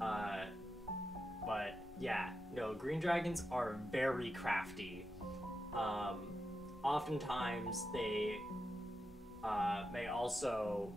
Uh, but yeah, no, green dragons are very crafty. Um, oftentimes they uh, may also,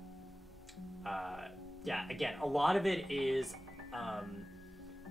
uh, yeah, again, a lot of it is um,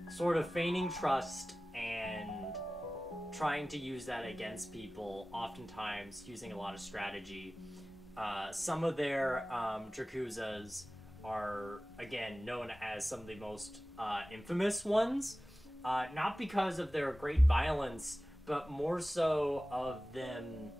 sort of feigning trust and trying to use that against people, oftentimes using a lot of strategy. Uh, some of their um, Drakuzas are, again, known as some of the most uh, infamous ones, uh, not because of their great violence, but more so of them.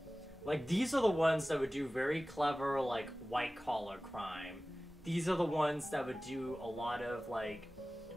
Like, these are the ones that would do very clever, like, white collar crime. These are the ones that would do a lot of, like,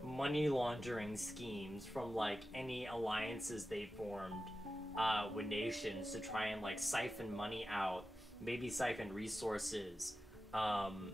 money laundering schemes from like any alliances they formed uh, with nations to try and like siphon money out, maybe siphon resources, um,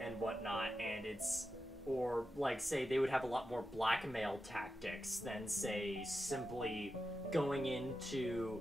and whatnot. And it's or like say they would have a lot more blackmail tactics than say simply going into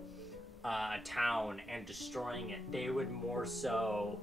uh, a town and destroying it. They would more so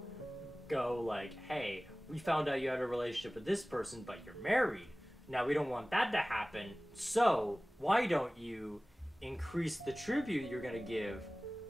go like, "Hey, we found out you had a relationship with this person, but you're married. Now we don't want that to happen. So why don't you increase the tribute you're gonna give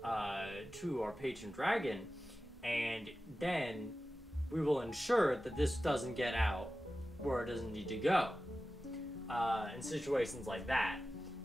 uh, to our patron dragon, and then we will ensure that this doesn't get out where it doesn't need to go." Uh, in situations like that,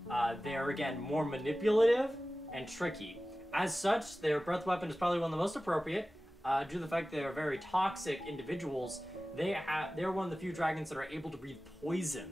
uh, they're again more manipulative and tricky. As such, their breath weapon is probably one of the most appropriate uh, due to the fact they are very toxic individuals, they have they're one of the few dragons that are able to breathe poison.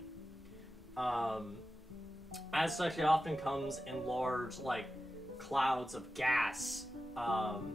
Um, as such, it often comes in large like clouds of gas, um,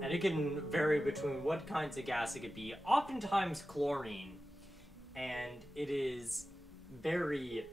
and it can vary between what kinds of gas it could be. Oftentimes chlorine, and it is very,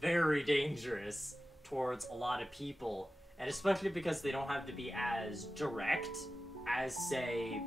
very dangerous towards a lot of people, and especially because they don't have to be as direct as say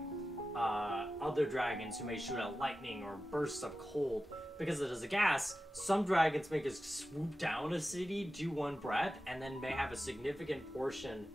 uh, other dragons who may shoot out lightning or bursts of cold. Because it is a gas, some dragons may us swoop down a city, do one breath, and then may have a significant portion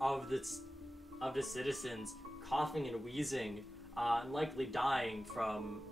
of the of the citizens coughing and wheezing, uh, and likely dying from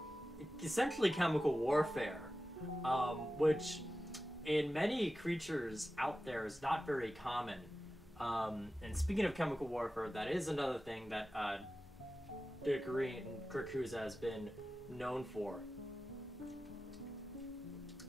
essentially chemical warfare, um, which in many creatures out there is not very common. Um, and speaking of chemical warfare, that is another thing that uh, the Green Drakuza has been known for.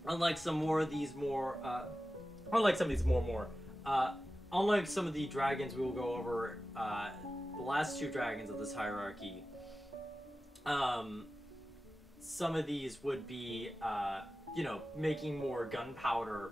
Unlike some more of these more, uh, unlike some of these more more, uh, unlike some of the dragons we will go over, uh, the last two dragons of this hierarchy, um, some of these would be, uh, you know, making more gunpowder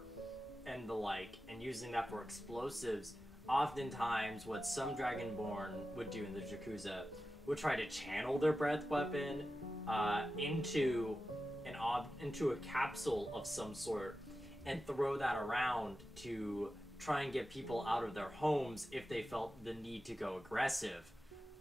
and the like, and using that for explosives oftentimes what some Dragonborn would do in the Yakuza would try to channel their breath weapon uh, into an ob- into a capsule of some sort and throw that around to try and get people out of their homes if they felt the need to go aggressive.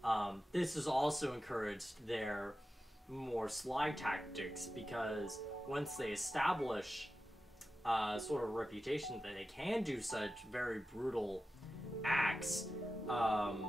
Um, this has also encouraged their more sly tactics because once they establish uh, sort of reputation that they can do such very brutal acts, um,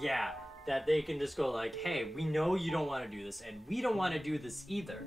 yeah, that they can just go like, hey, we know you don't want to do this, and we don't want to do this either.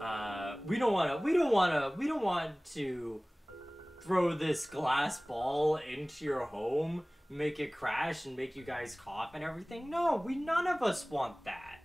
Uh, we don't want to. We don't want to. We don't want to throw this glass ball into your home, make it crash, and make you guys cough and everything. No, we none of us want that.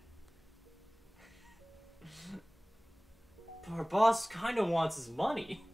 Our boss kind of wants his money.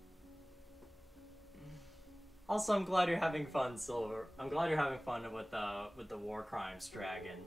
Also, I'm glad you're having fun, Silver. I'm glad you're having fun with the uh, with the war crimes dragon.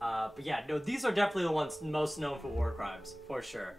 Uh, but yeah, no, these are definitely the ones most known for war crimes for sure.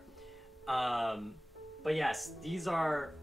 Um, but yes, these are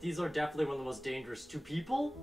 these are definitely one of the most dangerous to people.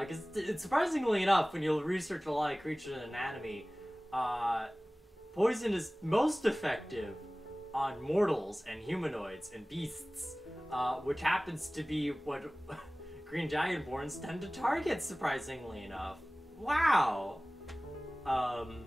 Because uh, surprisingly enough, when you research a lot of creature anatomy, uh, poison is most effective on mortals and humanoids and beasts, uh, which happens to be what Green Dragonborns tend to target, surprisingly enough. Wow! Um,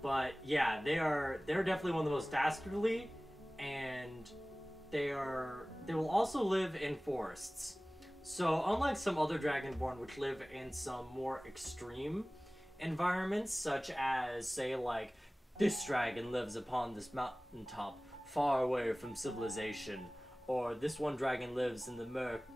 but yeah, they are they're definitely one of the most dastardly, and they are they will also live in forests. So unlike some other Dragonborn which live in some more extreme environments, such as say like this dragon lives upon this mountaintop far away from civilization, or this one dragon lives in the murk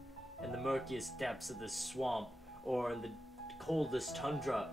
in the murkiest depths of the swamp or in the coldest tundra.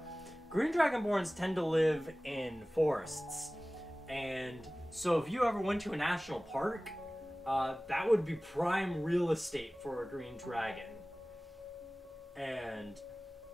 Green Dragonborns tend to live in forests. And so if you ever went to a national park, uh, that would be prime real estate for a green dragon. And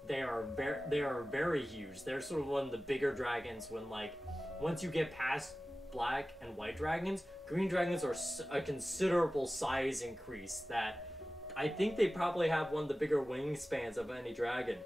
they are very they are very huge. They're sort of one of the bigger dragons when like once you get past black and white dragons, green dragons are a considerable size increase that I think they probably have one of the bigger wingspans of any dragon.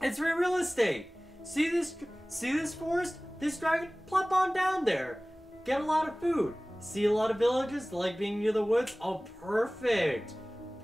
It's real estate. See this? See this forest? This dragon? Plop on down there. Get a lot of food. See a lot of villages like being near the woods. Oh, perfect.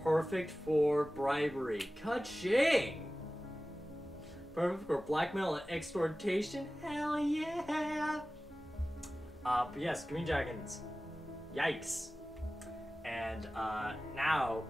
Perfect for bribery. Ka-ching. Perfect for blackmail and extortation. Hell yeah. Uh, but yes, green dragons. Yikes. And uh, now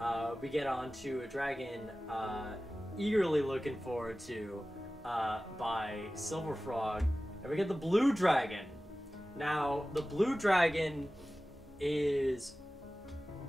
uh, we get on to a dragon uh, eagerly looking forward to uh, by Silver Frog, and we get the Blue Dragon. Now, the Blue Dragon is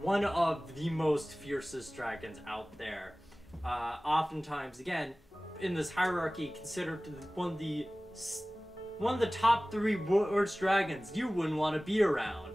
one of the most fiercest dragons out there. Uh, oftentimes, again, in this hierarchy, considered one of the one of the top three worst dragons you wouldn't want to be around.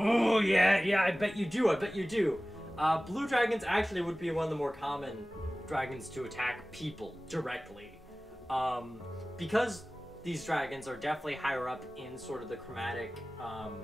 Oh yeah, yeah, I bet you do. I bet you do. Uh, blue dragons actually would be one of the more common dragons to attack people directly, um, because these dragons are definitely higher up in sort of the chromatic. Um,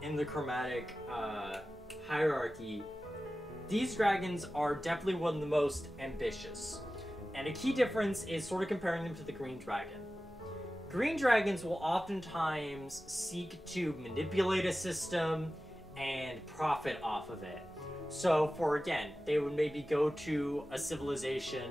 in the chromatic uh, hierarchy, these dragons are definitely one of the most ambitious. And a key difference is sort of comparing them to the green dragon. Green dragons will oftentimes seek to manipulate a system and profit off of it. So, for again, they would maybe go to a civilization,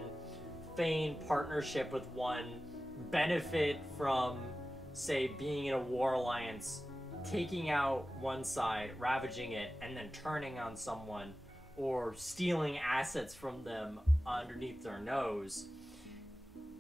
feign partnership with one, benefit from, say, being in a war alliance, taking out one side, ravaging it, and then turning on someone or stealing assets from them underneath their nose.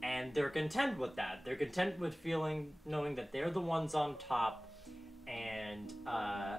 And they're content with that. They're content with feeling, knowing that they're the ones on top and uh,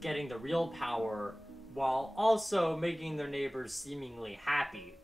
getting the real power while also making their neighbors seemingly happy.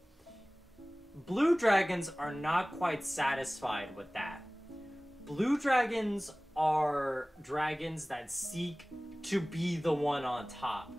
Blue dragons are not quite satisfied with that. Blue dragons are dragons that seek to be the one on top.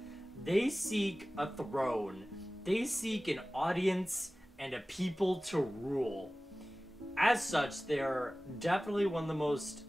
They seek a throne. They seek an audience and a people to rule. As such, they're definitely one of the most,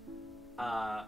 uh,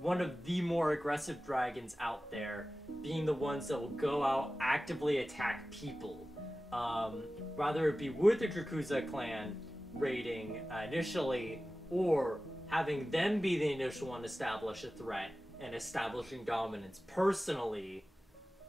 one of the more aggressive dragons out there, being the ones that will go out actively attack people. Um, whether it be with the Drakuza clan raiding uh, initially, or having them be the initial one to establish a threat and establishing dominance personally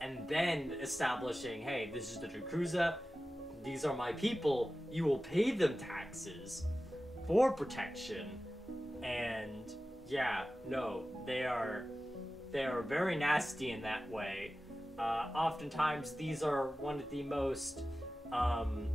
and then establishing, hey, this is the Drakuza, these are my people, you will pay them taxes for protection. And yeah, no, they are they are very nasty in that way. Uh, oftentimes, these are one of the most um,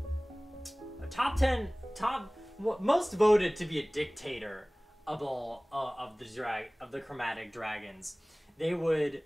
top ten, top most voted to be a dictator of all uh, of the drag of the chromatic dragons. They would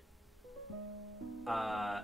uh,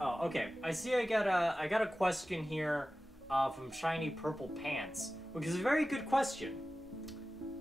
oh, okay. I see. I got a. I got a question here uh, from Shiny Purple Pants, which is a very good question.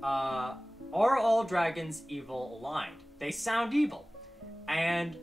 Uh, are all dragons evil aligned? They sound evil, and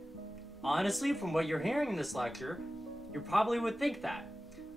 honestly, from what you're hearing in this lecture, you probably would think that.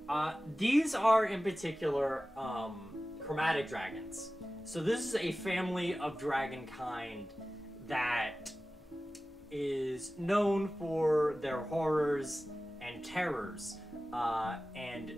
Uh, these are in particular um, chromatic dragons. So this is a family of dragon kind that is known for their horrors and terrors, uh, and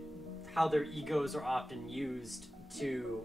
how their egos are often used to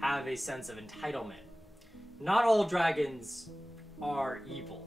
have a sense of entitlement. Not all dragons are evil.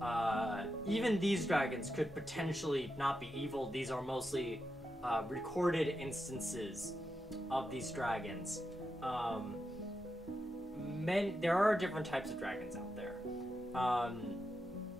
Uh, even these dragons could potentially not be evil. These are mostly uh, recorded instances of these dragons. Um, men, there are different types of dragons out there. Um,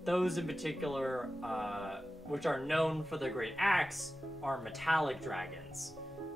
those in particular, uh, which are known for their great acts, are metallic dragons.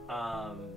Um,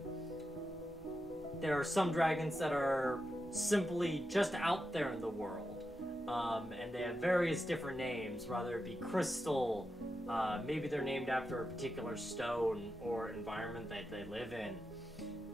there are some dragons that are simply just out there in the world, um, and they have various different names, whether it be crystal, uh, maybe they're named after a particular stone or environment that they live in.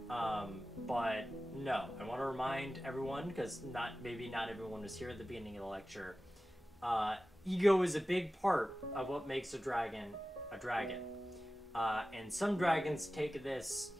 Um, but no, I want to remind everyone because not maybe not everyone was here at the beginning of the lecture. Uh, ego is a big part of what makes a dragon a dragon, uh, and some dragons take this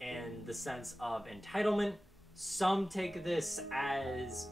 in the sense of entitlement. Some take this as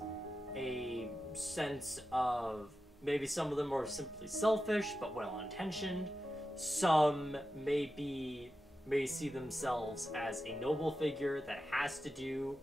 a sense of maybe some of them are simply selfish but well intentioned. Some may be may see themselves as a noble figure that has to do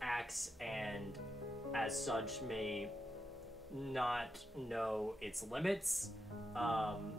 acts and as such may not know its limits. Um,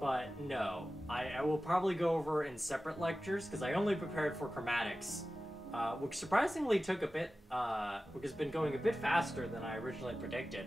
but no, I, I, will probably go over in separate lectures because I only prepared for chromatics, uh, which surprisingly took a bit, uh, which has been going a bit faster than I originally predicted.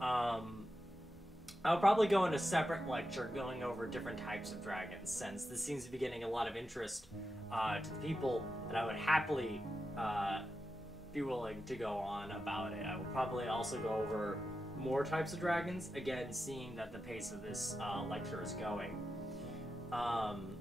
Um, I'll probably go in a separate lecture going over different types of dragons, since this seems to be getting a lot of interest uh, to the people, and I would happily uh, be willing to go on about it. I will probably also go over more types of dragons, again, seeing that the pace of this uh, lecture is going. Um,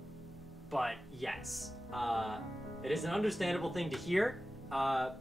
but yes, uh, it is an understandable thing to hear. Uh,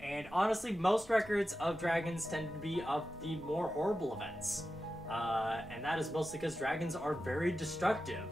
and honestly, most records of dragons tend to be of the more horrible events. Uh, and that is mostly because dragons are very destructive.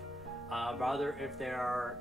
Uh, rather, if they are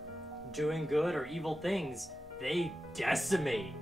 doing good or evil things, they decimate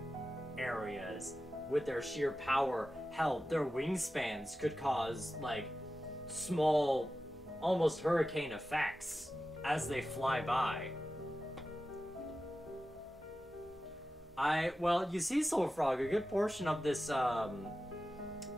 areas with their sheer power. Hell, their wingspans could cause, like, small, almost hurricane effects as they fly by. I, well, you see, Soul Frog, a good portion of this, um,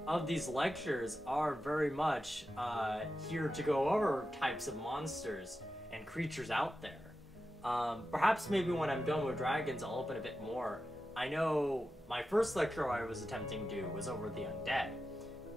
of these lectures are very much, uh, here to go over types of monsters and creatures out there. Um, perhaps maybe when I'm done with dragons, I'll open a bit more. I know my first lecture I was attempting to do was over the undead.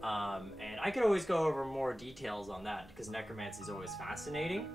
Um, and I could always go over more details on that because necromancy is always fascinating.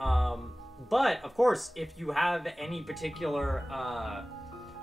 Um, but of course, if you have any particular uh,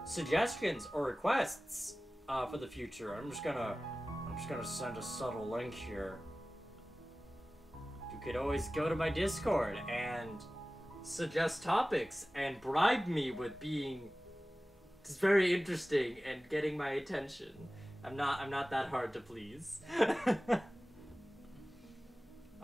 suggestions or requests uh, for the future, I'm just gonna I'm just gonna send a subtle link here. You could always go to my Discord and suggest topics and bribe me with being just very interesting and getting my attention. I'm not I'm not that hard to please.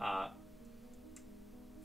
uh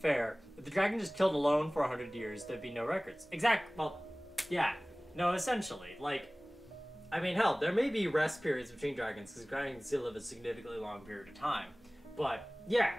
fair. If the dragon just killed alone for 100 years, there'd be no records. Exact well yeah. No, essentially. Like I mean, hell, there may be rest periods between dragons because dragons still live a significantly long period of time. But yeah,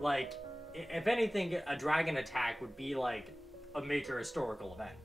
like if anything, a dragon attack would be like a major historical event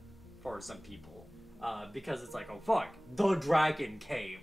for some people. Uh, because it's like, oh fuck, the dragon came.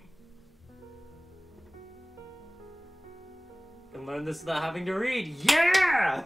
And learn this without having to read. Yeah!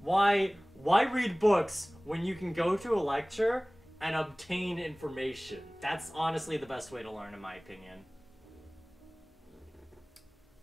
Why why read books when you can go to a lecture and obtain information? That's honestly the best way to learn in my opinion.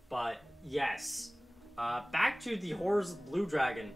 But yes, uh, back to the horrors of Blue Dragon.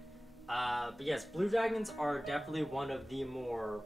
Uh, but yes, Blue Dragons are definitely one of the more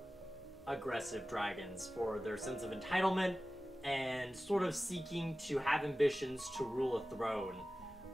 aggressive dragons for their sense of entitlement and sort of seeking to have ambitions to rule a throne.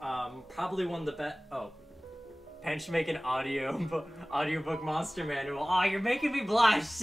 Um, probably one of the best. Oh, should make an audio audiobook monster manual. Oh, you're making me blush.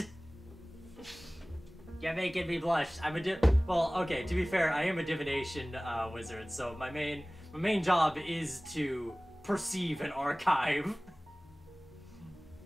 you're making me blush. I'm a well. Okay, to be fair, I am a divination uh, wizard, so my main my main job is to perceive an archive.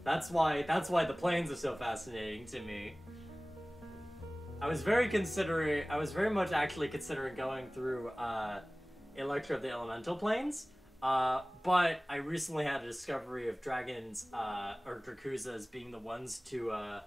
that's why that's why the planes are so fascinating to me. I was very considering I was very much actually considering going through uh a lecture of the elemental planes. Uh, but I recently had a discovery of dragons, uh, or Drakuzas being the ones to, uh,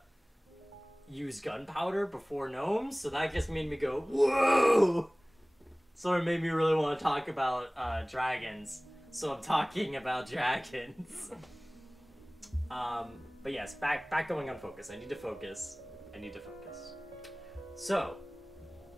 use gunpowder before gnomes, so that just made me go, whoa! sort of made me really want to talk about uh, dragons. So I'm talking about dragons. Um, but yes, back back going on focus. I need to focus. I need to focus. So,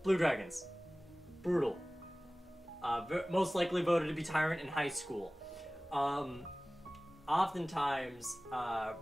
blue dragons, brutal. Uh, most likely voted to be tyrant in high school. Um, oftentimes, uh,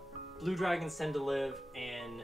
blue dragons tend to live in.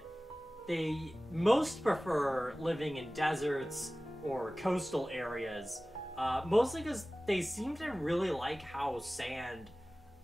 They most prefer living in deserts or coastal areas, uh, mostly because they seem to really like how sand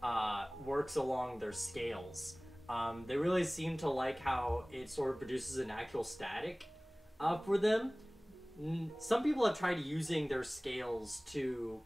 uh, works along their scales. Um, they really seem to like how it sort of produces an actual static uh, for them. Some people have tried using their scales to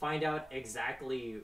find out exactly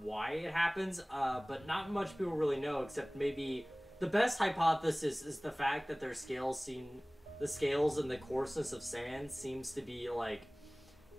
why it happens, uh, but not much people really know, except maybe the best hypothesis is the fact that their scales seem the scales and the coarseness of sand seems to be like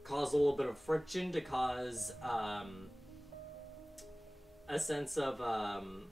cause a little bit of friction to cause um, a sense of um,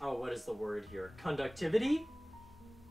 oh what is the word here? Conductivity?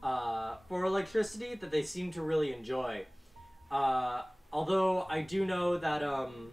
Uh, for electricity that they seem to really enjoy. Uh, although i do know that um,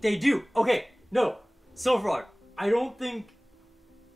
they do. Okay no silver i don't think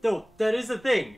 no that is a thing.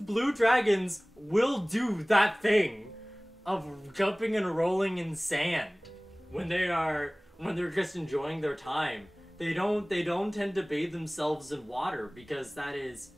Blue dragons will do that thing of jumping and rolling in sand when they are when they're just enjoying their time. They don't they don't tend to bathe themselves in water because that is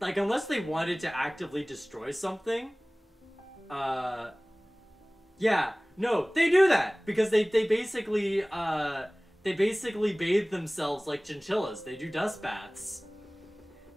like unless they wanted to actively destroy something. Uh yeah, no, they do that because they they basically uh they basically bathe themselves like chinchillas. They do dust baths.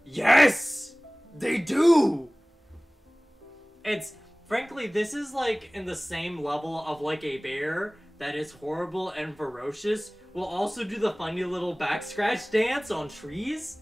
Yes! They do! It's frankly this is like in the same level of like a bear that is horrible and ferocious will also do the funny little back scratch dance on trees.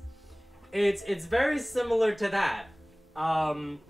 It's it's very similar to that. Um,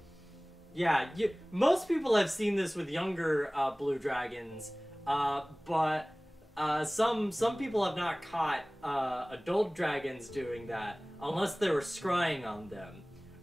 yeah, you, most people have seen this with younger uh, blue dragons, uh, but uh, some some people have not caught uh, adult dragons doing that unless they were scrying on them.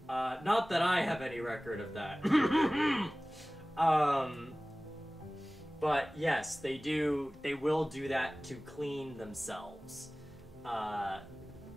Uh, not that I have any record of that. um, but yes, they do. They will do that to clean themselves, uh,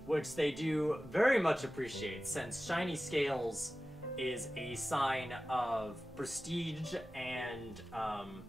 which they do very much appreciate, since shiny scales is a sign of prestige and um,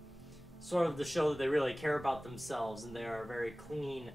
sort of the show that they really care about themselves and they are a very clean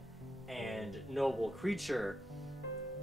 and noble creature,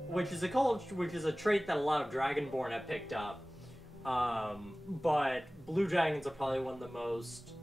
which is a culture, which is a trait that a lot of Dragonborn have picked up. Um, but blue dragons are probably one of the most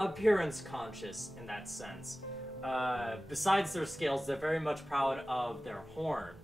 appearance conscious in that sense. Uh, besides their scales, they're very much proud of their horn,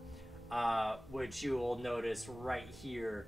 uh, which you will notice right here.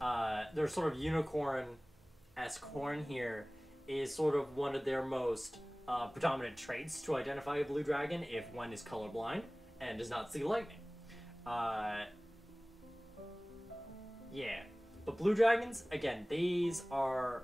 Uh, their sort of unicorn-esque horn here is sort of one of their most uh, predominant traits to identify a blue dragon if one is colorblind and does not see lightning. Uh, yeah. But blue dragons, again, these are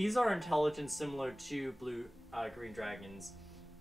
these are intelligent similar to blue uh, green dragons,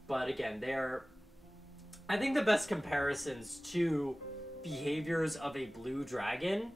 but again, they're I think the best comparisons to behaviors of a blue dragon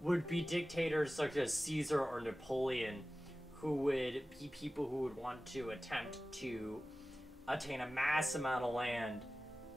would be dictators such as Caesar or Napoleon, who would be people who would want to attempt to attain a mass amount of land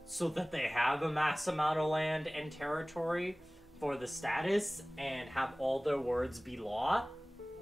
so that they have a mass amount of land and territory for the status and have all their words be law.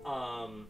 Um,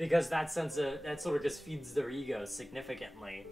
because that sense of that sort of just feeds their ego significantly.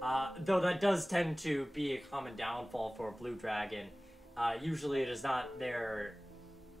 Uh, though that does tend to be a common downfall for a blue dragon. Uh, usually, it is not their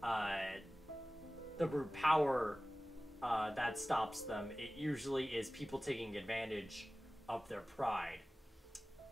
uh, the brute power uh, that stops them. It usually is people taking advantage of their pride.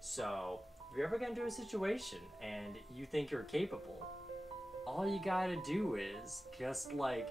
So, if you ever get into a situation and you think you're capable, all you gotta do is just like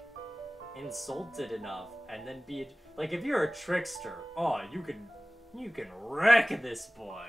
insult it enough and then be like if you're a trickster oh you can you can wreck this boy.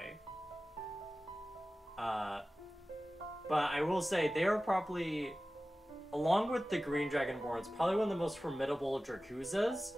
Uh but i will say they are probably along with the green dragonborns probably one of the most formidable drakuzas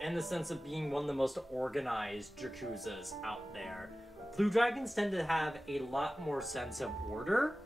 in the sense of being one of the most organized drakuzas out there. Blue dragons tend to have a lot more sense of order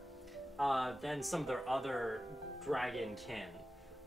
uh, than some of their other dragon kin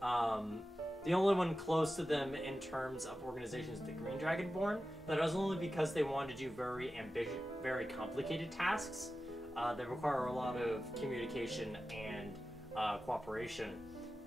um, the only one close to them in terms of organization is the Green Dragonborn. That is only because they want to do very ambitious, very complicated tasks uh, that require a lot of communication and uh, cooperation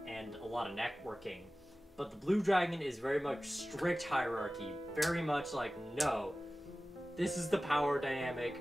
and a lot of networking. But the Blue Dragon is very much strict hierarchy, very much like, no, this is the power dynamic,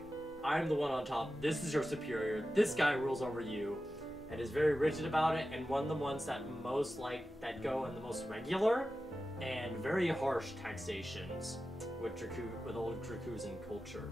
I'm the one on top, this is your superior, this guy rules over you, and is very rigid about it, and one of the ones that most like that go in the most regular and very harsh taxations with Dracu with old Dracusan culture.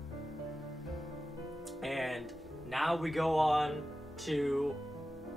And now we go on to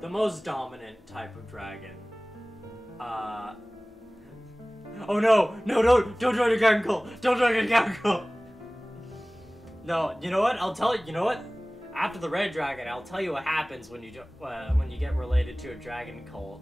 the most dominant type of dragon. Uh, oh no, no, no, don't join the dragon cult! Don't join the dragon cult! No, you know what? I'll tell you, you know what? After the red dragon, I'll tell you what happens when you uh, when you get related to a dragon cult.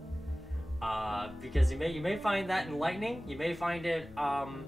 Uh, because you may you may find that enlightening, you may find it um,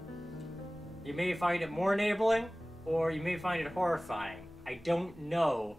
you may find it more enabling, or you may find it horrifying. I don't know,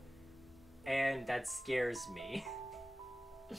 and that scares me.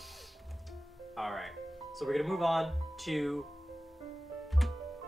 All right, so we're gonna move on to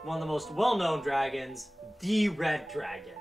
one of the most well-known dragons, the red dragon.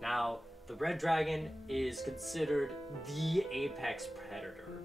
Now, the red dragon is considered the apex predator.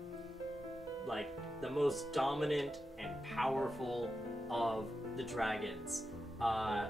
Like, the most dominant and powerful of the dragons. Uh,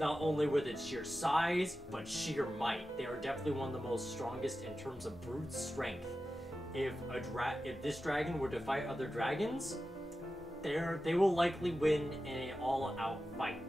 not only with its sheer size, but sheer might. They are definitely one of the most strongest in terms of brute strength. If a dra- if this dragon were to fight other dragons, they're they will likely win in an all-out fight.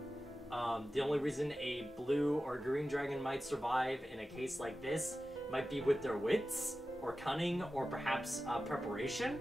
Um, the only reason a blue or green dragon might survive in a case like this might be with their wits, or cunning, or perhaps uh, preparation.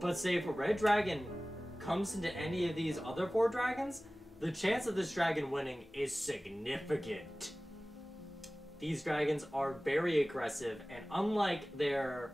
But say if a red dragon comes into any of these other four dragons, the chance of this dragon winning is significant. These dragons are very aggressive, and unlike their,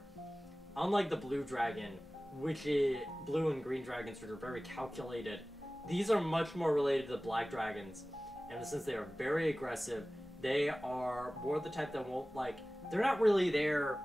unlike the blue dragon, which is blue and green dragons, which are very calculated, these are much more related to the black dragons, and since they are very aggressive, they are more the type that won't like. They're not really there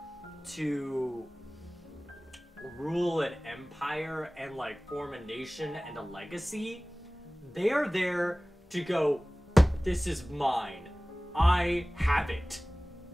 to rule an empire and like form a nation and a legacy. They are there to go, this is mine. I have it.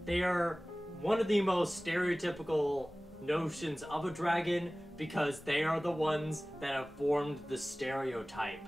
They are one of the most stereotypical notions of a dragon because they are the ones that have formed the stereotype.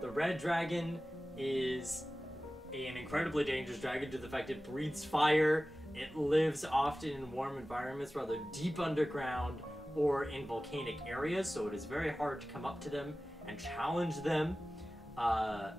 The red dragon is an incredibly dangerous dragon to the fact it breathes fire. It lives often in warm environments, rather deep underground or in volcanic areas, so it is very hard to come up to them and challenge them. Uh,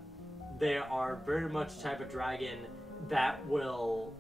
they are very much the type of dragon that will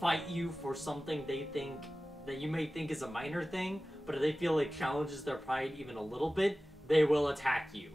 fight you for something they think that you may think is a minor thing, but if they feel it challenges their pride even a little bit, they will attack you.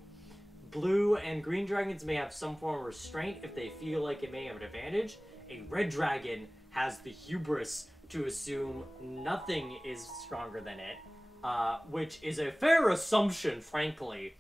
Blue and green dragons may have some form of restraint if they feel like it may have an advantage. A red dragon has the hubris to assume nothing is stronger than it, uh, which is a fair assumption, frankly,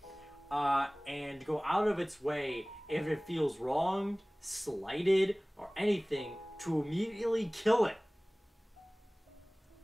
uh, and go out of its way if it feels wronged, slighted, or anything to immediately kill it.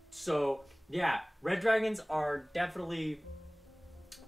So, yeah, red dragons are definitely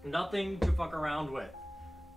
nothing to fuck around with.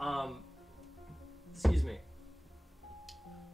Um, excuse me.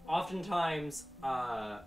Oftentimes, uh,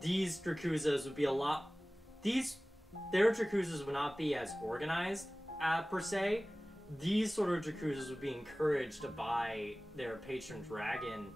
these Drakuzas would be a lot. These their Drakuzas would not be as organized uh, per se. These sort of Drakuzas would be encouraged by their patron dragon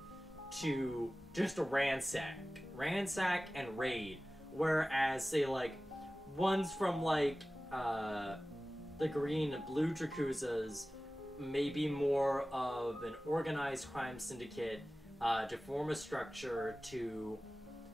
to just ransack, ransack and raid. Whereas, say, like ones from like uh, the green and blue Drakuzas may be more of an organized crime syndicate uh, to form a structure to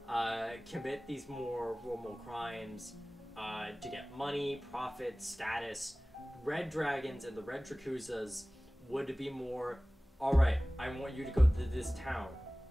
uh, commit these more formal crimes uh, to get money, profit, status. Red Dragons and the Red Drakuzas would be more, alright, I want you to go to this town,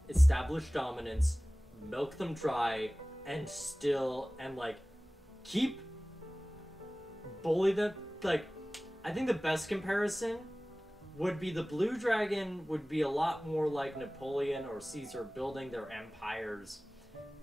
establish dominance, milk them dry, and still, and like, keep bully them. Like, I think the best comparison would be the Blue Dragon would be a lot more like Napoleon or Caesar building their empires,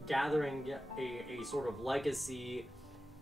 gathering a, a sort of legacy,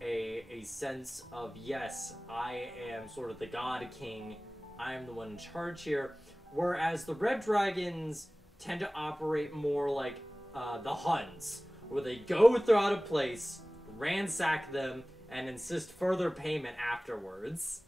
a, a sense of, yes, I am sort of the God King, I am the one in charge here. Whereas the Red Dragons tend to operate more like uh, the Huns, where they go throughout a place, ransack them, and insist further payment afterwards.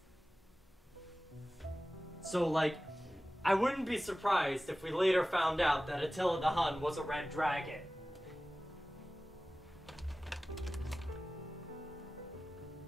So, like, I wouldn't be surprised if we later found out that Attila the Hun was a red dragon.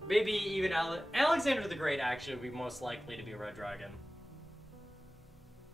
Maybe even Ale Alexander the Great actually would be most likely to be a red dragon.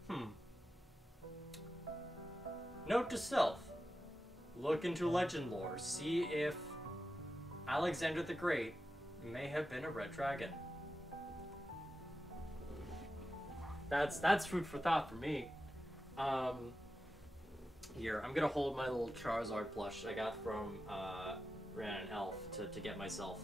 Hmm. Note to self. Look into legend lore. See if Alexander the Great may have been a red dragon. That's that's food for thought for me. Um, here, I'm gonna hold my little Charizard plush I got from uh, Ran and Elf to, to get myself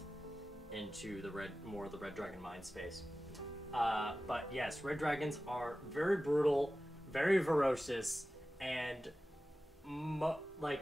into the red more of the red dragon mind space. Uh, but yes, red dragons are very brutal, very ferocious, and like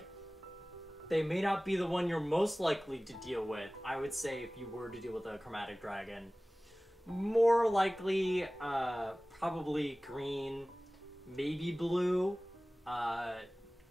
they may not be the one you're most likely to deal with. I would say if you were to deal with a chromatic dragon, more likely, uh, probably green, maybe blue, uh,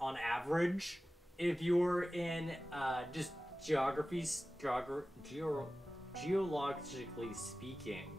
on average. If you're in uh, just geography, geogra- geo- geologically speaking.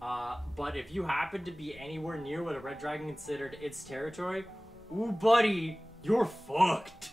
Uh, but if you happen to be anywhere near what a red dragon considered its territory, ooh, buddy, you're fucked.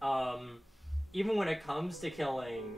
Um, even when it comes to killing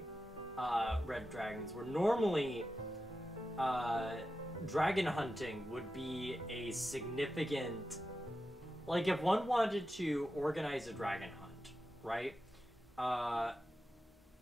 uh, red dragons, where normally uh, dragon hunting would be a significant. Like, if one wanted to organize a dragon hunt, right? Uh,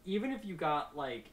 even if you got, like,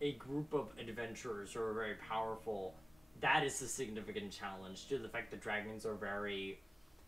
a group of adventurers who are very powerful, that is a significant challenge to the fact that dragons are very.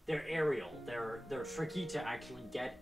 They're aerial. They're they're tricky to actually get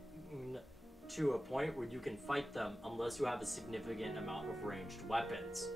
to a point where you can fight them unless you have a significant amount of ranged weapons.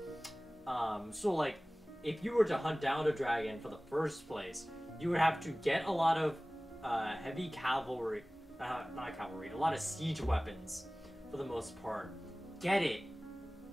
Um, so like, if you were to hunt down a dragon for the first place, you would have to get a lot of uh, heavy cavalry, uh, not cavalry, a lot of siege weapons for the most part. Get it,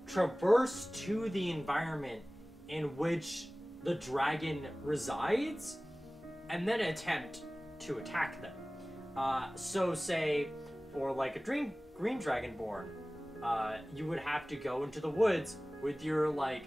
traverse to the environment in which the dragon resides, and then attempt to attack them. Uh, so say for like a dream green dragonborn, uh, you would have to go into the woods with your like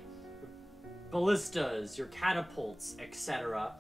ballistas, your catapults, etc.,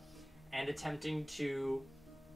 and attempting to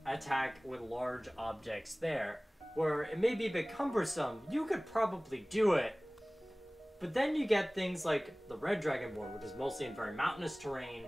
attack with large objects there. Where it may be a bit cumbersome, you could probably do it. But then you get things like the Red Dragonborn, which is mostly in very mountainous terrain,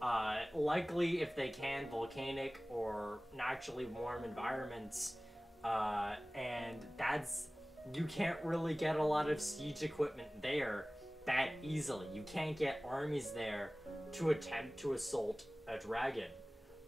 uh, likely, if they can, volcanic or naturally warm environments. Uh, and that's. You can't really get a lot of siege equipment there that easily. You can't get armies there to attempt to assault a dragon.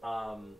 Um,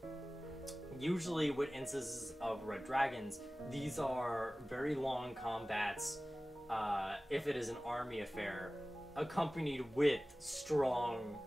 usually, with instances of red dragons, these are very long combats. Uh, if it is an army affair, accompanied with strong,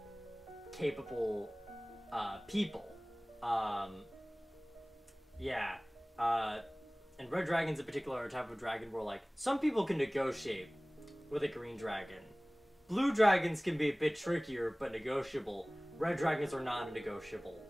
capable uh, people. Um, yeah. Uh, and red dragons in particular are a type of dragon where like some people can negotiate with a green dragon. Blue dragons can be a bit trickier, but negotiable. Red dragons are not a negotiable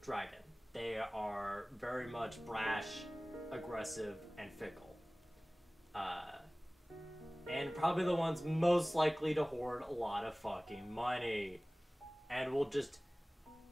dragon. They are very much brash, aggressive, and fickle. Uh, and probably the ones most likely to hoard a lot of fucking money. And will just.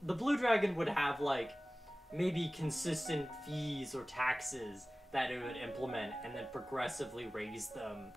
The blue dragon would have, like, maybe consistent fees or taxes that it would implement and then progressively raise them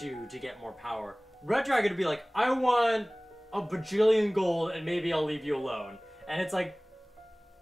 to to get more power. Red Dragon would be like, I want a bajillion gold and maybe I'll leave you alone. And it's like,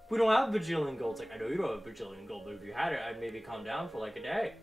we don't have bajillion gold. It's like, I know you don't have a bajillion gold, but if you had it, I'd maybe calm down for like a day.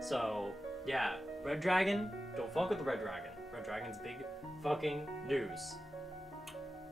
So, yeah, Red Dragon, don't fuck with the Red Dragon. Red Dragon's big fucking news.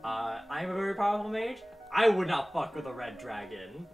Uh, I am a very powerful mage. I would not fuck with a Red Dragon.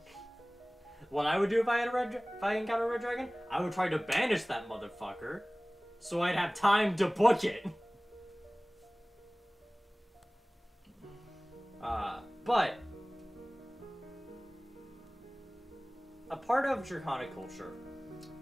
What I would do if I had a red, if I encountered a red dragon, I would try to banish that motherfucker, so I'd have time to book it. Uh, but a part of Draconic culture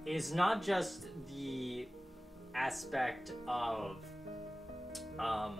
is not just the aspect of um,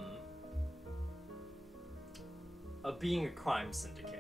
of being a crime syndicate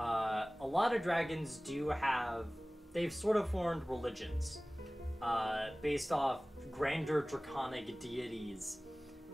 uh, a lot of dragons do have they've sort of formed religions uh, based off grander draconic deities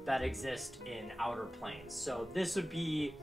that exist in outer planes. So this would be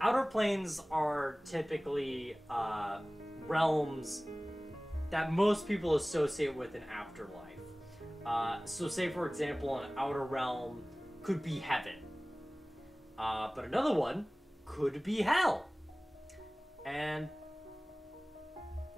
outer planes are typically uh, realms that most people associate with an afterlife. Uh, so, say for example, an outer realm could be heaven, uh, but another one could be hell. And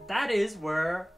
that is where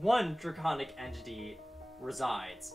one draconic entity resides.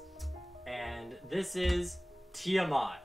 And this is Tiamat.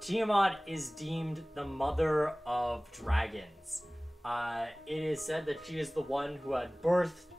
Tiamat is deemed the mother of dragons. Uh, it is said that she is the one who had birthed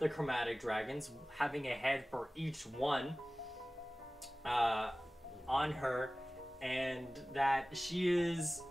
the chromatic dragons, having a head for each one uh, on her, and that she is.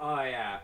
Oh, yeah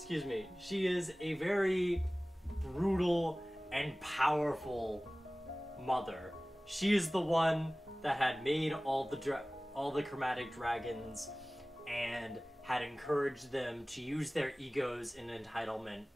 excuse me, she is a very brutal and powerful mother. She is the one that had made all the all the chromatic dragons and had encouraged them to use their egos and entitlement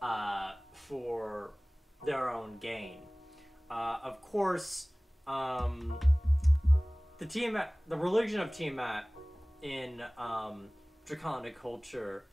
uh, for their own gain. Uh, of course, um, the Tiamat, the religion of Tiamat in um, Draconic culture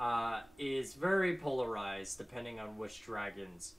uh, is very polarized depending on which dragons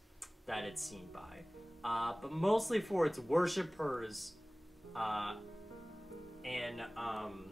that it's seen by. Uh, but mostly for its worshippers uh, in um,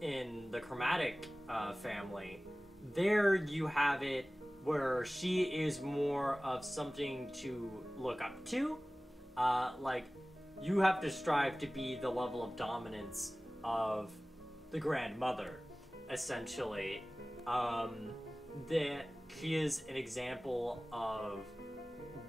in the chromatic uh, family, there you have it where she is more of something to look up to. Uh, like, you have to strive to be the level of dominance of the grandmother, essentially. Um, that she is an example of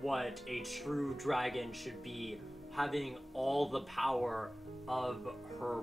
what a true dragon should be, having all the power of her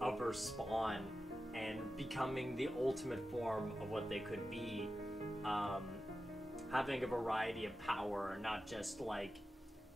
of her spawn and becoming the ultimate form of what they could be. Um, having a variety of power, not just like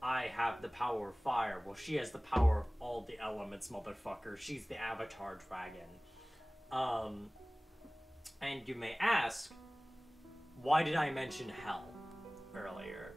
I have the power of fire. Well, she has the power of all the elements, motherfucker. She's the Avatar dragon. Um, and you may ask, why did I mention hell earlier?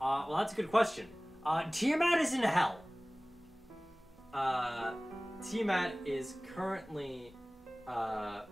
Uh, well, that's a good question. Uh, Tiamat is in hell. Uh, Tiamat is currently uh,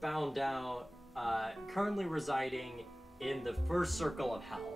bound down, uh, currently residing in the first circle of hell.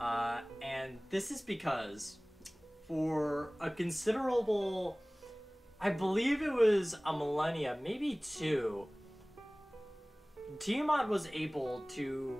Uh, and this is because for a considerable, I believe it was a millennia, maybe two, Tiamat was able to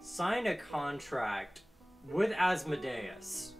sign a contract with Asmodeus,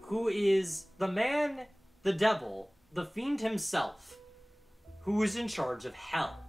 who is the man, the devil, the fiend himself, who is in charge of hell.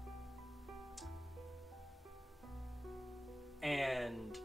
And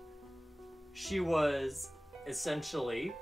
she was essentially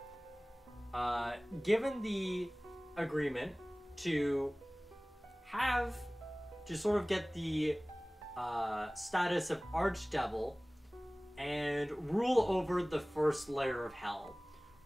uh, given the agreement to have to sort of get the uh, status of archdevil and rule over the first layer of hell,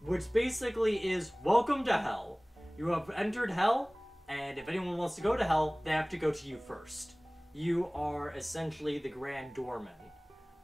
which basically is welcome to hell. You have entered hell, and if anyone wants to go to hell, they have to go to you first. You are essentially the Grand Doorman,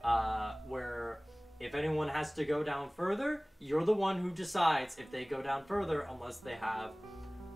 uh, where if anyone has to go down further, you're the one who decides if they go down further unless they have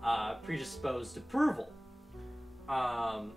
uh, predisposed approval. Um,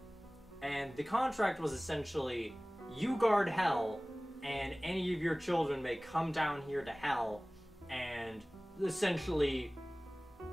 and the contract was essentially you guard hell, and any of your children may come down here to hell, and essentially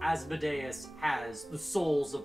Asmodeus has the souls of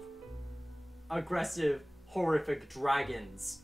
aggressive, horrific dragons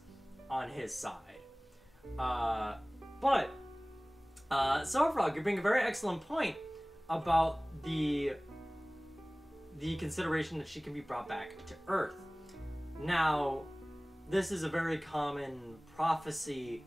on his side. Uh, but, uh, Silverfrog, you bring a very excellent point about the the consideration that she can be brought back to Earth. Now, this is a very common prophecy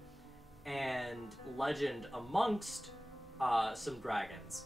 and legend amongst uh, some dragons.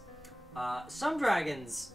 Uh, some dragons,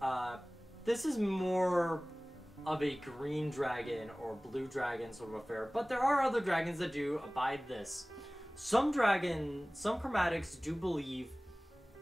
uh, this is more of a green dragon or blue dragon sort of affair, but there are other dragons that do abide this. Some dragon, some chromatics do believe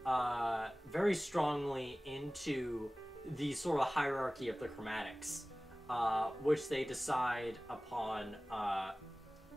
uh, very strongly into the sort of hierarchy of the chromatics uh, which they decide upon, uh,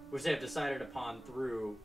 which they have decided upon through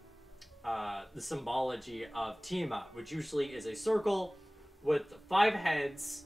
uh, the symbology of Tiamat, which usually is a circle with five heads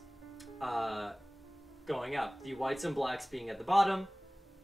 uh, going up. The whites and blacks being at the bottom,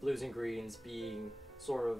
blues and greens being sort of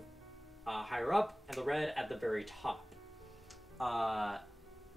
uh, higher up, and the red at the very top. Uh,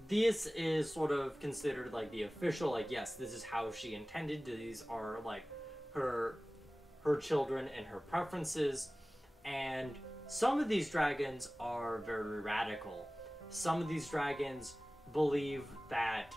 this is sort of considered like the official, like, yes, this is how she intended. These are like her her children and her preferences. And some of these dragons are very radical. Some of these dragons believe that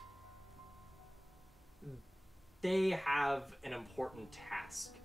they have an important task.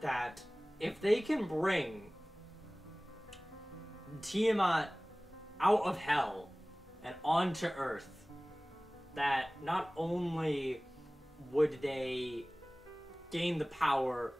That if they can bring Tiamat out of hell and onto Earth, that not only would they gain the power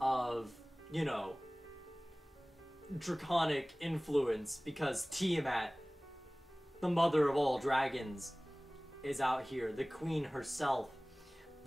of, you know, draconic influence because Tiamat, the mother of all dragons, is out here, the queen herself.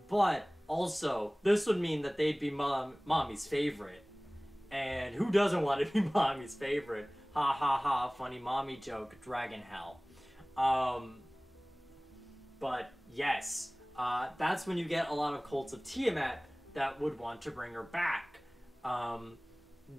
But also, this would mean that they'd be mom, mommy's favorite. And who doesn't want to be mommy's favorite? Ha ha ha, funny mommy joke, dragon hell. Um, but yes, uh, that's when you get a lot of cults of Tiamat that would want to bring her back. Um,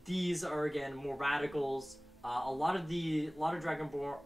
these are again more radicals. Uh, a lot of the a lot of dragonborn,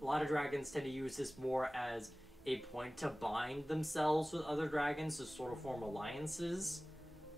a lot of dragons tend to use this more as a point to bind themselves with other dragons to sort of form alliances.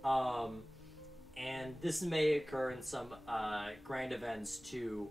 Um, and this may occur in some uh, grand events to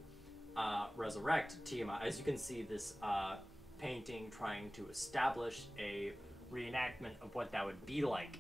uh, resurrect Tiamat. As you can see, this uh, painting trying to establish a reenactment of what that would be like.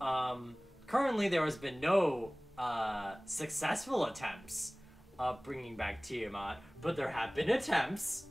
Um, currently, there has been no uh, successful attempts of bringing back Tiamat, but there have been attempts,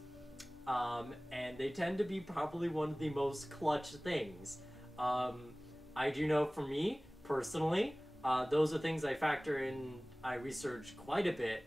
um, and they tend to be probably one of the most clutch things. Um, I do know for me personally, uh, those are things I factor in. I research quite a bit,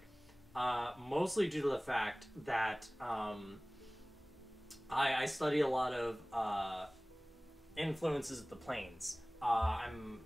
uh, mostly due to the fact that um, I, I study a lot of uh, influences of the planes. Uh, I'm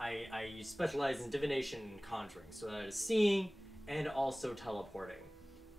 I, I specialize in divination and conjuring, so that is seeing and also teleporting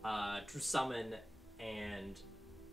uh, to summon and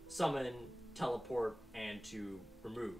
summon, teleport, and to remove.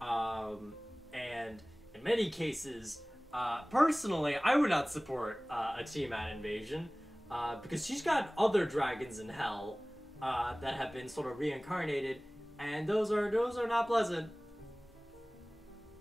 Um, and in many cases, uh, personally, I would not support uh, a Tiamat invasion uh, because she's got other dragons in hell uh, that have been sort of reincarnated, and those are those are not pleasant.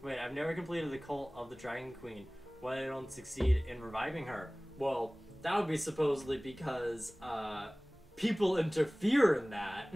Wait, I've never completed the cult of the Dragon Queen. Why I don't succeed in reviving her? Well, that would be supposedly because uh, people interfere in that.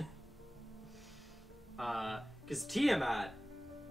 Because uh, Tiamat,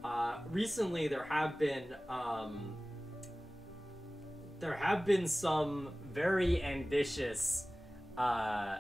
uh, recently there have been um, there have been some very ambitious uh,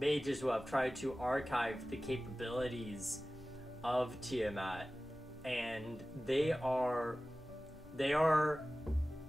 mages who have tried to archive the capabilities of Tiamat, and they are they are,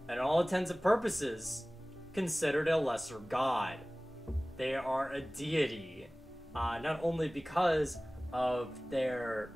at all intents and purposes, considered a lesser god. They are a deity, uh, not only because of their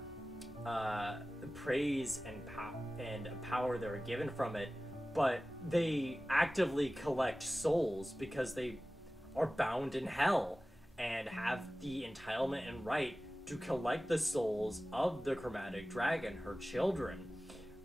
uh, praise and, pow- and power they're given from it, but they actively collect souls because they are bound in hell and have the entitlement and right to collect the souls of the chromatic dragon, her children.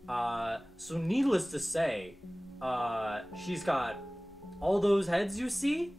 Uh, so, needless to say, uh, she's got all those heads you see,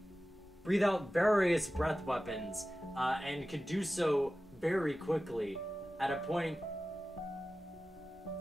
breathe out various breath weapons, uh, and can do so very quickly at a point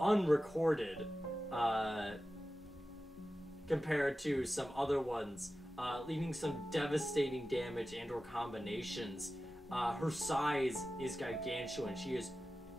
unrecorded uh, compared to some other ones, uh, leaving some devastating damage and or combinations. Uh, her size is gargantuan. She is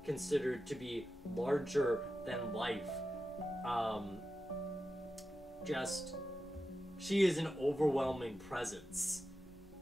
considered to be larger than life. Um, just, she is an overwhelming presence.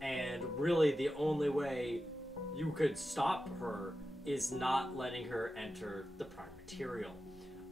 And really, the only way you could stop her is not letting her enter the prime material.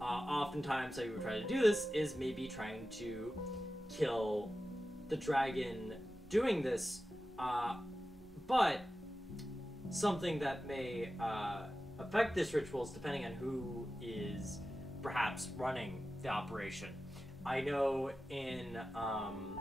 Uh, oftentimes, how you would try to do this is maybe trying to kill the dragon doing this, uh, but something that may uh, affect this ritual is depending on who is perhaps running the operation. I know in um,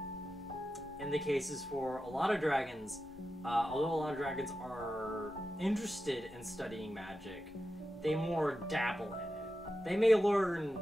in the cases for a lot of dragons, uh, although a lot of dragons are interested in studying magic, they more dabble in it. They may learn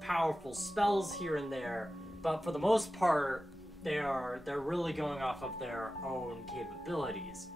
powerful spells here and there, but for the most part, they are they're really going off of their own capabilities.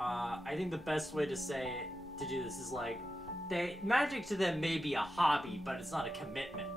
Uh, I think the best way to say to do this is like they magic to them may be a hobby, but it's not a commitment.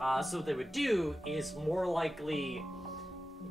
Uh, so what they would do is more likely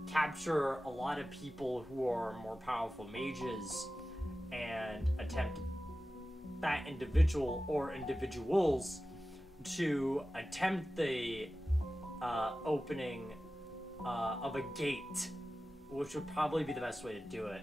capture a lot of people who are more powerful mages and attempt that individual or individuals to attempt the uh, opening uh, of a gate, which would probably be the best way to do it,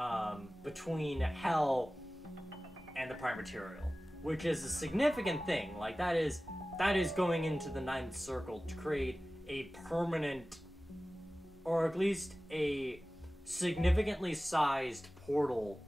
um, between hell and the prime material, which is a significant thing. Like that is that is going into the ninth circle to create a permanent, or at least a significantly sized portal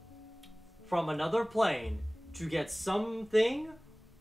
from another plane to get something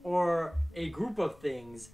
or a group of things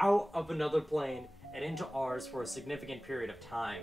out of another plane and into ours for a significant period of time.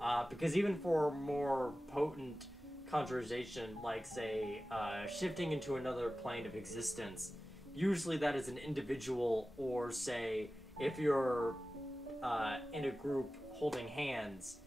Uh, because even for more potent conjuration, like, say, uh, shifting into another plane of existence, usually that is an individual, or, say, if you're uh, in a group holding hands,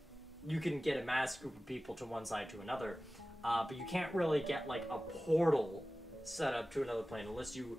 you can get a mass group of people to one side to another. Uh, but you can't really get like a portal set up to another plane unless you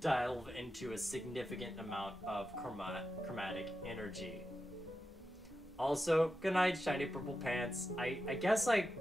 delve into a significant amount of chroma- chromatic energy. Also, good night, shiny purple pants. I I guess like.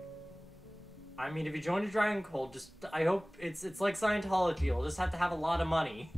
I mean, if you join a Dragon Cult, just I hope it's it's like Scientology. You'll just have to have a lot of money.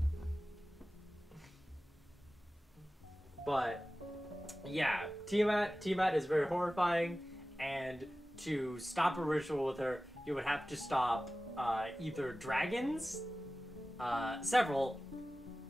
But yeah, Tiamat Tiamat is very horrifying, and to stop a ritual with her, you would have to stop uh, either dragons, uh, several,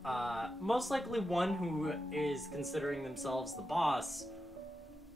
uh, most likely one who is considering themselves the boss,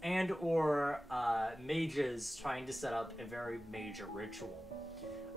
and or uh, mages trying to set up a very major ritual.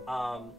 Um,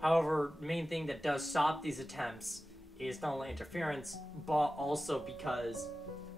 however, main thing that does stop these attempts is not only interference, but also because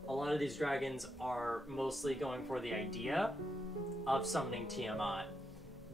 a lot of these dragons are mostly going for the idea of summoning Tiamat,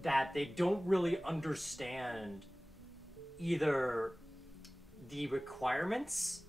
that they don't really understand either the requirements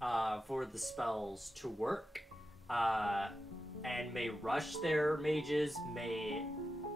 uh, for the spells to work, uh, and may rush their mages, may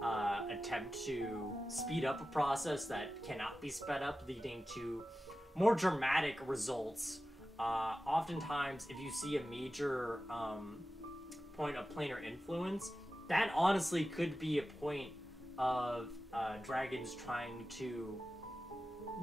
uh, attempt to speed up a process that cannot be sped up, leading to more dramatic results. Uh, oftentimes, if you see a major um, point of planar influence, that honestly could be a point of uh, dragons trying to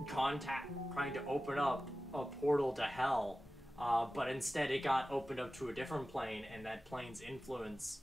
contact, trying to open up a portal to hell. Uh, but instead, it got opened up to a different plane, and that plane's influence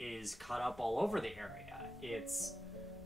is cut up all over the area. It's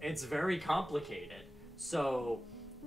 it's very complicated. So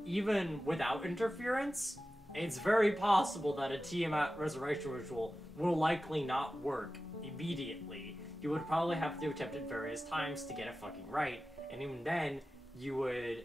even without interference, it's very possible that a Tiamat resurrection ritual will likely not work immediately. You would probably have to attempt it various times to get it fucking right, and even then, you would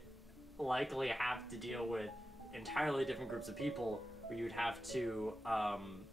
likely have to deal with entirely different groups of people where you'd have to um,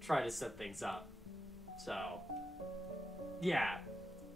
try to set things up. So, yeah,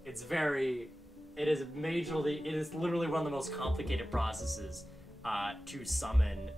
it's very, it is majorly, it is literally one of the most complicated processes uh, to summon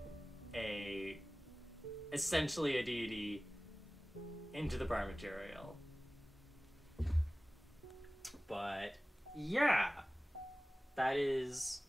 a, essentially a deity into the prime material. But, yeah, that is,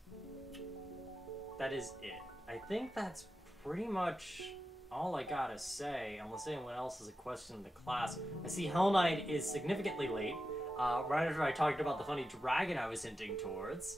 that is it. I think that's pretty much all I gotta say, unless anyone else has a question in the class. I see Hell Knight is significantly late, uh, right after I talked about the funny dragon I was hinting towards.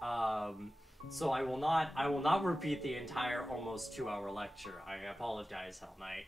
Um, so I will not, I will not repeat the entire almost two-hour lecture. I apologize, Hell Knight.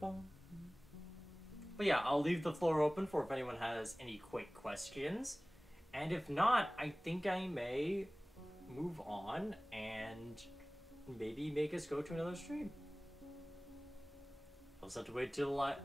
but yeah, I'll leave the floor open for if anyone has any quick questions. And if not, I think I may move on and maybe make us go to another stream. I'll just have to wait till I.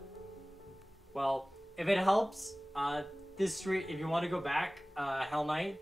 Well, if it helps, uh, this stream, if you want to go back, uh, Hell Knight,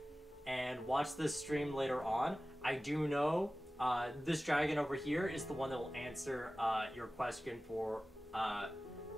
and watch this stream later on, I do know uh, this dragon over here is the one that will answer uh, your question for uh,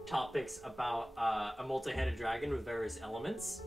topics about uh, a multi-headed dragon with various elements.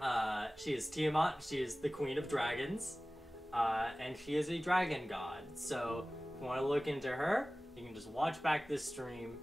Uh, she is Tiamat. She is the queen of dragons, uh, and she is a dragon god. So if you want to look into her, you can just watch back this stream,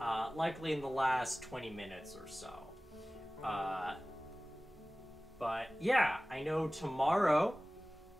uh, likely in the last 20 minutes or so. Uh, but yeah, I know tomorrow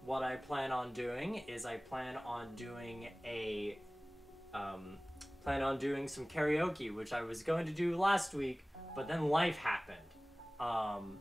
what I plan on doing is I plan on doing a um, plan on doing some karaoke, which I was going to do last week, but then life happened. Um,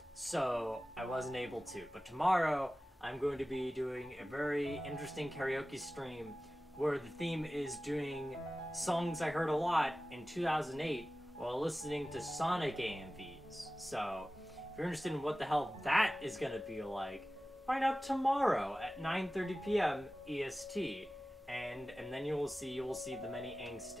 so I wasn't able to. But tomorrow, I'm going to be doing a very interesting karaoke stream where the theme is doing songs I heard a lot in 2008 while listening to Sonic AMVs. So if you're interested in what the hell that is going to be like, find out tomorrow at 9:30 p.m. EST. And, and then you will see you will see the many angst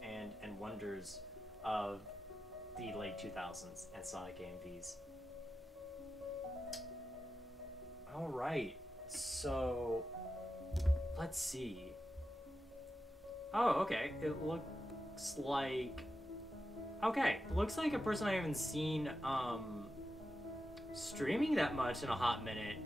and, and wonders of the late 2000s and Sonic AMVs. All right. So let's see. Oh, okay. It looks like Okay, looks like a person I haven't seen um streaming that much in a hot minute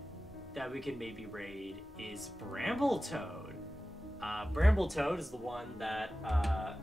that we can maybe raid is Brambletoad. Uh, Brambletoad is the one that. Uh...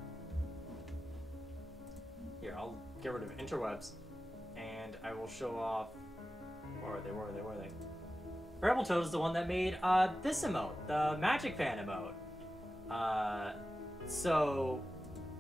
Here, I'll get rid of interwebs, and I will show off. Where are they? Where are they? Where are they? Brambletoad is the one that made uh, this emote, the Magic Pan emote. Uh, so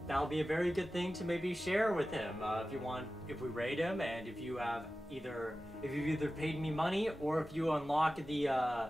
that'll be a very good thing to maybe share with him uh, if you want, if we raid him, and if you have either, if you've either paid me money or if you unlock the uh,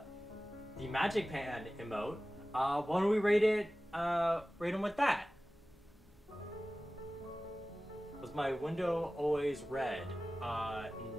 the Magic Pan emote, uh, why don't we raid it, uh, raid him with that? Was my window always red?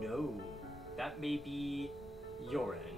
No. That may be your end.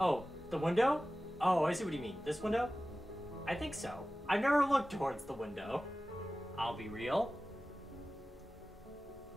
Oh, the window? Oh, I see what you mean. This window? I think so. I've never looked towards the window. I'll be real.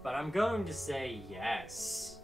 But I'm going to say yes.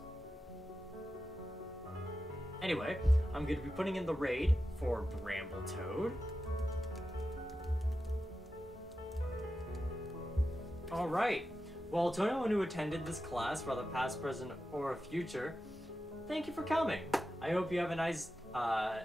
Anyway, I'm going to be putting in the raid for Bramble Toad. Alright. Well, to anyone who attended this class, whether past, present, or future, thank you for coming. I hope you have a nice uh,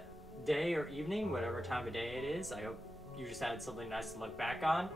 day or evening, whatever time of day it is. I hope you just had something nice to look back on.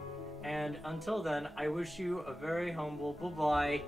And until then, I wish you a very humble bye-bye.